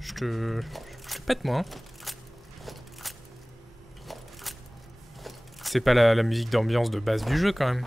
Je te... Je te pète, moi. Hein. C'est pas la, la musique d'ambiance de base du jeu, quand même.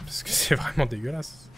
Parce que c'est vraiment dégueulasse.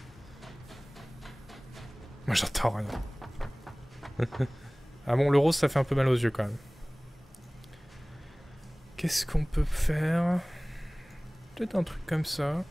Moi, j'entends rien. ah bon, le rose, ça fait un peu mal aux yeux, quand même. Qu'est-ce qu'on peut faire? Peut-être un truc comme ça.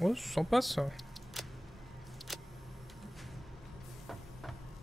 Ouais, c'est sympa ça.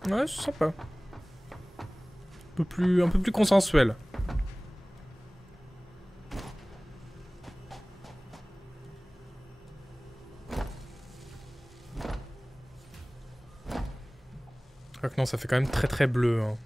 Ouais, c'est sympa. Un peu plus, un peu plus consensuel. Ah non, ça fait quand même très très bleu. Hein.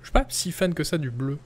Je suis pas si fan que ça du bleu.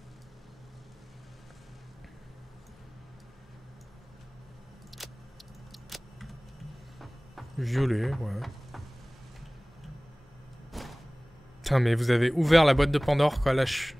Violet, ouais. Putain, mais vous avez ouvert la boîte de Pandore, quoi. Là, je...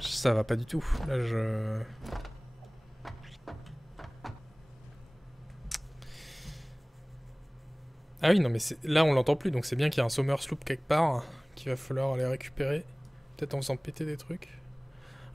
Ça va pas du tout. Là, je... Ah oui, non, mais là, on l'entend plus, donc c'est bien qu'il y a un Summer Sloop quelque part qu'il va falloir aller récupérer. Peut-être en faisant péter des trucs.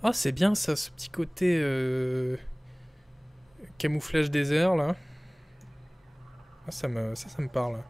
Ah, c'est bien ça, ce petit côté euh... camouflage désert, là. Ah, ça, me... ça, ça me parle.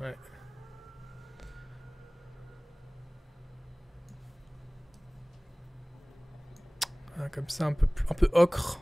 Ouais. Ah, comme ça, un peu, un peu ocre.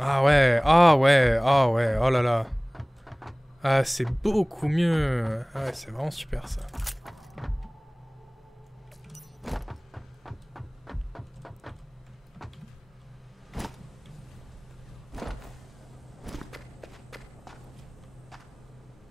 Ah ouais, ah ouais, ah ouais, oh là là. Ah, c'est beaucoup mieux. Ah ouais, c'est vraiment super ça.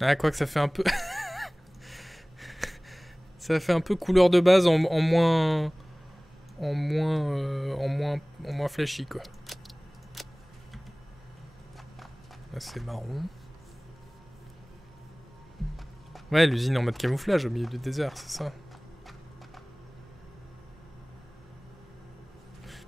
Ah, quoi que ça fait un peu... ça fait un peu couleur de base en, moins... En moins... Euh, en moins... En moins flashy, quoi. c'est marron. Ouais, l'usine en mode camouflage au milieu du désert, c'est ça.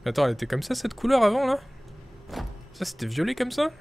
Mais attends, elle était comme ça cette couleur avant là? Ça c'était violet comme ça?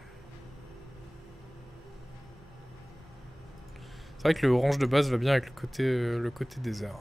C'est vrai que le orange de base va bien avec le côté, euh, le côté désert.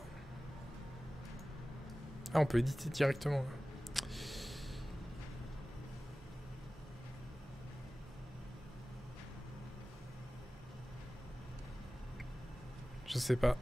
Ah, on peut éditer directement. Je sais pas.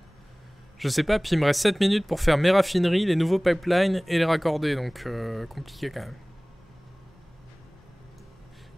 Je sais pas, puis il me reste 7 minutes pour faire mes raffineries, les nouveaux pipelines et les raccorder, donc euh, compliqué quand même.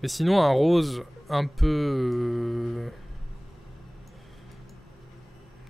Mais sinon, un rose un peu... Euh,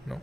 non.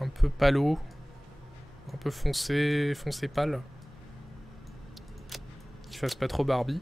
Un peu palo. Un peu foncé, foncé pâle. Qui fasse pas trop Barbie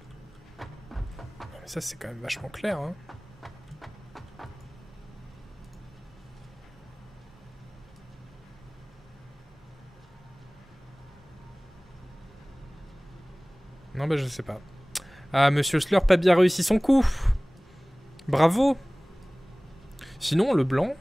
ça, c'est quand même vachement clair. Hein. Non, bah je sais pas. Ah, Monsieur Slurp a bien réussi son coup. Bravo. Sinon, le blanc,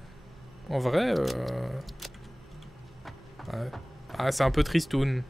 en vrai... Euh... Ah, c'est un peu tristoun.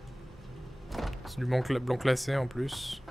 C'est du blanc, classé en plus.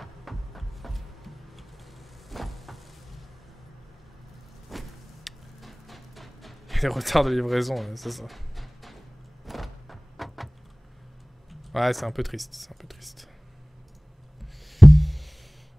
les retards de livraison, c'est ça. Ouais, c'est un peu triste, c'est un peu triste.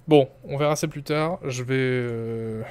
Bon, on verra ça plus tard. Je vais... Euh,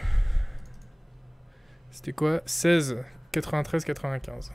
c'était quoi? 16, 93, 95.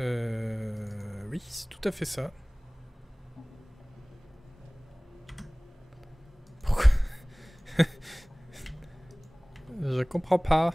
Euh, oui, c'est tout à fait ça. Pourquoi Je comprends pas.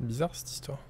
Bizarre cette histoire.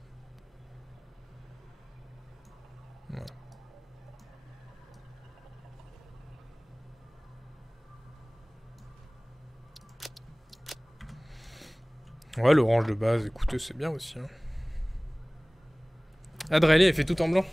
Ouais, l'orange de base, écoutez, c'est bien aussi. Hein. elle fait tout en blanc.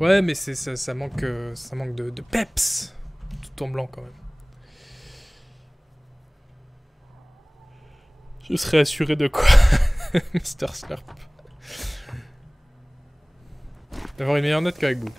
Ouais, mais c'est ça, manque, euh, ça manque de, de, peps. Tout en blanc quand même. Je serais assuré de quoi, Mister Slurp? D'avoir une meilleure note qu'avec vous.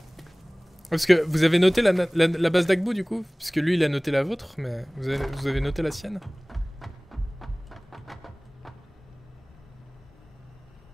Parce que vous avez noté la, la, base d'Agbo du coup? Parce que lui il a noté la vôtre, mais vous avez, vous avez noté la sienne?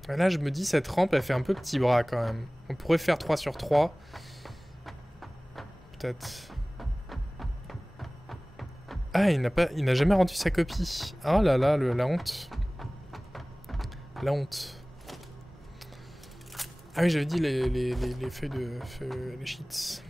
Là, je me dis, cette rampe, elle fait un peu petit bras quand même. On pourrait faire 3 sur 3. Peut-être. Ah, il n'a pas, jamais rendu sa copie. Ah là là, le, la honte. La honte. Ah oui, j'avais dit les, les, les, feuilles de... les cheats.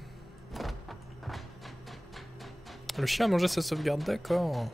Le chien a mangé sa sauvegarde, d'accord.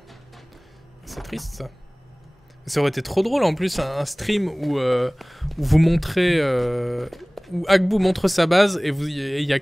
C'est triste ça. Ça aurait été trop drôle en plus un, stream où, euh, où, vous montrez... Euh, où Agbu montre sa base et il y, a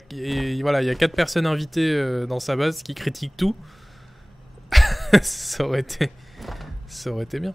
y a quatre personnes invitées euh, dans sa base qui critiquent tout. ça aurait été ça aurait été bien.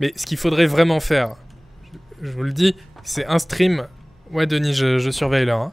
Mais ce qu'il faudrait vraiment faire, je, vous le dis, c'est un stream. Ouais Denis, je, surveille là. Hein.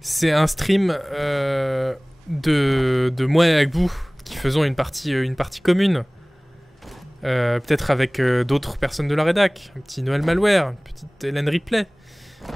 C'est un stream euh, de, de moi et Agbu qui faisons une partie, une partie commune. Euh, peut-être avec d'autres personnes de la rédac. Un petit Noël Malware, une petite Hélène Ripley.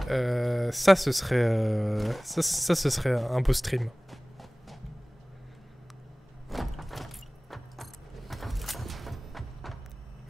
ça, ce serait, ça, ça, ce serait un beau stream.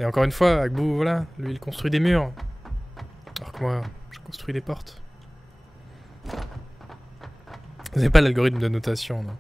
Et encore une fois, Agbu, voilà, lui il construit des murs. Alors que moi, je construis des portes. Vous n'avez pas l'algorithme de notation, non?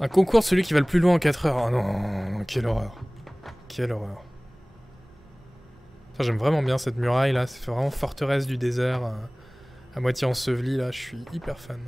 Un concours, celui qui va le plus loin en 4 heures. Oh non, quelle horreur. Quelle horreur. J'aime vraiment bien cette muraille là, c'est vraiment forteresse du désert, euh, à moitié ensevelie là, je suis hyper fan.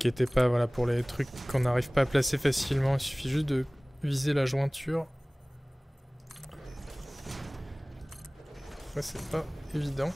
Inquiétez pas, voilà, pour les trucs qu'on n'arrive pas à placer facilement, il suffit juste de viser la jointure. Après, c'est pas évident.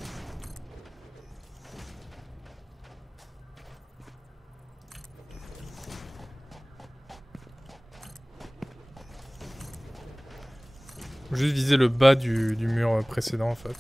Juste viser le bas du, du mur précédent en fait.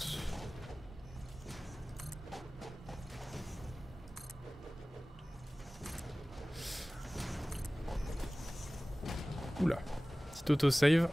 Auto-save.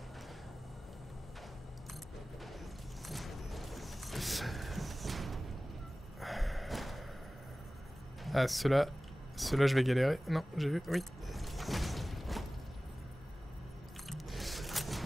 Ah, cela... Cela, je vais galérer. Non, j'ai vu, oui.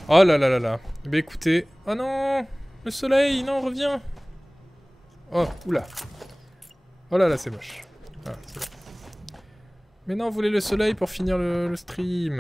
Oh là là là là. Bah écoutez... Oh non Le soleil, non, reviens Oh, oula. Oh là là, c'est moche. Ah, Mais non, vous voulez le soleil pour finir le stream.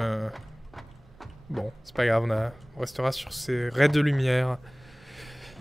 Bon, c'est pas grave, on, restera sur ces raies de lumière,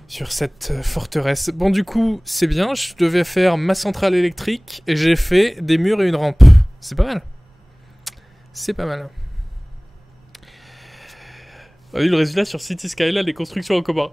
sur cette euh, forteresse. Bon, du coup, c'est bien, je devais faire ma centrale électrique, et j'ai fait des murs et une rampe. C'est pas mal. C'est pas mal. On a vu le résultat sur City Skyline, les constructions en commun.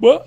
Moi,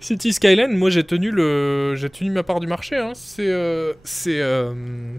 City Skyline, moi j'ai tenu le, tenu ma part du marché. Hein. C'est, euh... c'est, euh...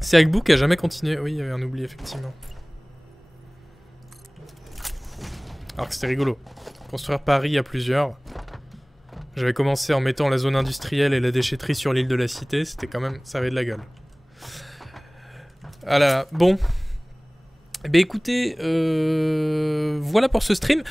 c'est Agbook qui a jamais continué. Oui, il y avait un oubli effectivement. Alors que c'était rigolo. Construire Paris à plusieurs. J'avais commencé en mettant la zone industrielle et la déchetterie sur l'île de la Cité. C'était quand même... Ça avait de la gueule. Voilà. Bon. Eh bien écoutez, euh, voilà pour ce stream.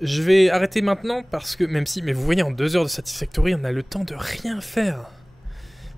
Je vais arrêter maintenant parce que, même si, mais vous voyez, en deux heures de Satisfactory, on a le temps de rien faire.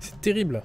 C'est terrible.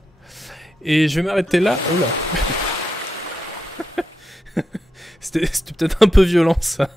Et je vais m'arrêter là. Oula. C'était peut-être un peu violent ça.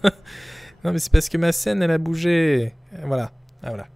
Non, mais c'est parce que ma scène, elle a bougé. Voilà. Ah, voilà.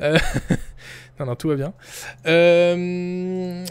Euh, non, non, tout va bien. Euh...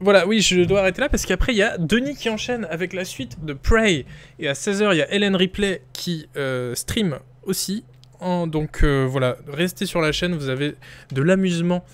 Voilà, oui, je dois arrêter là parce qu'après, il y a Denis qui enchaîne avec la suite de Prey. Et à 16h, il y a Hélène Ripley qui euh, stream aussi. donc euh, voilà, restez sur la chaîne, vous avez de l'amusement,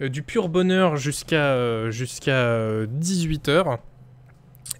du pur bonheur jusqu'à jusqu'à 18h.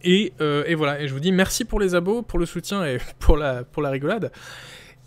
Euh, et, voilà, et je vous dis merci pour les abos, pour le soutien et pour la, pour la rigolade.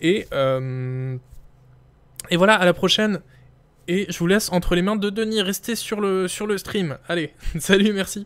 Et, euh, et voilà, à la prochaine. Et je vous laisse entre les mains de Denis. Restez sur le, sur le stream. Allez, salut, merci.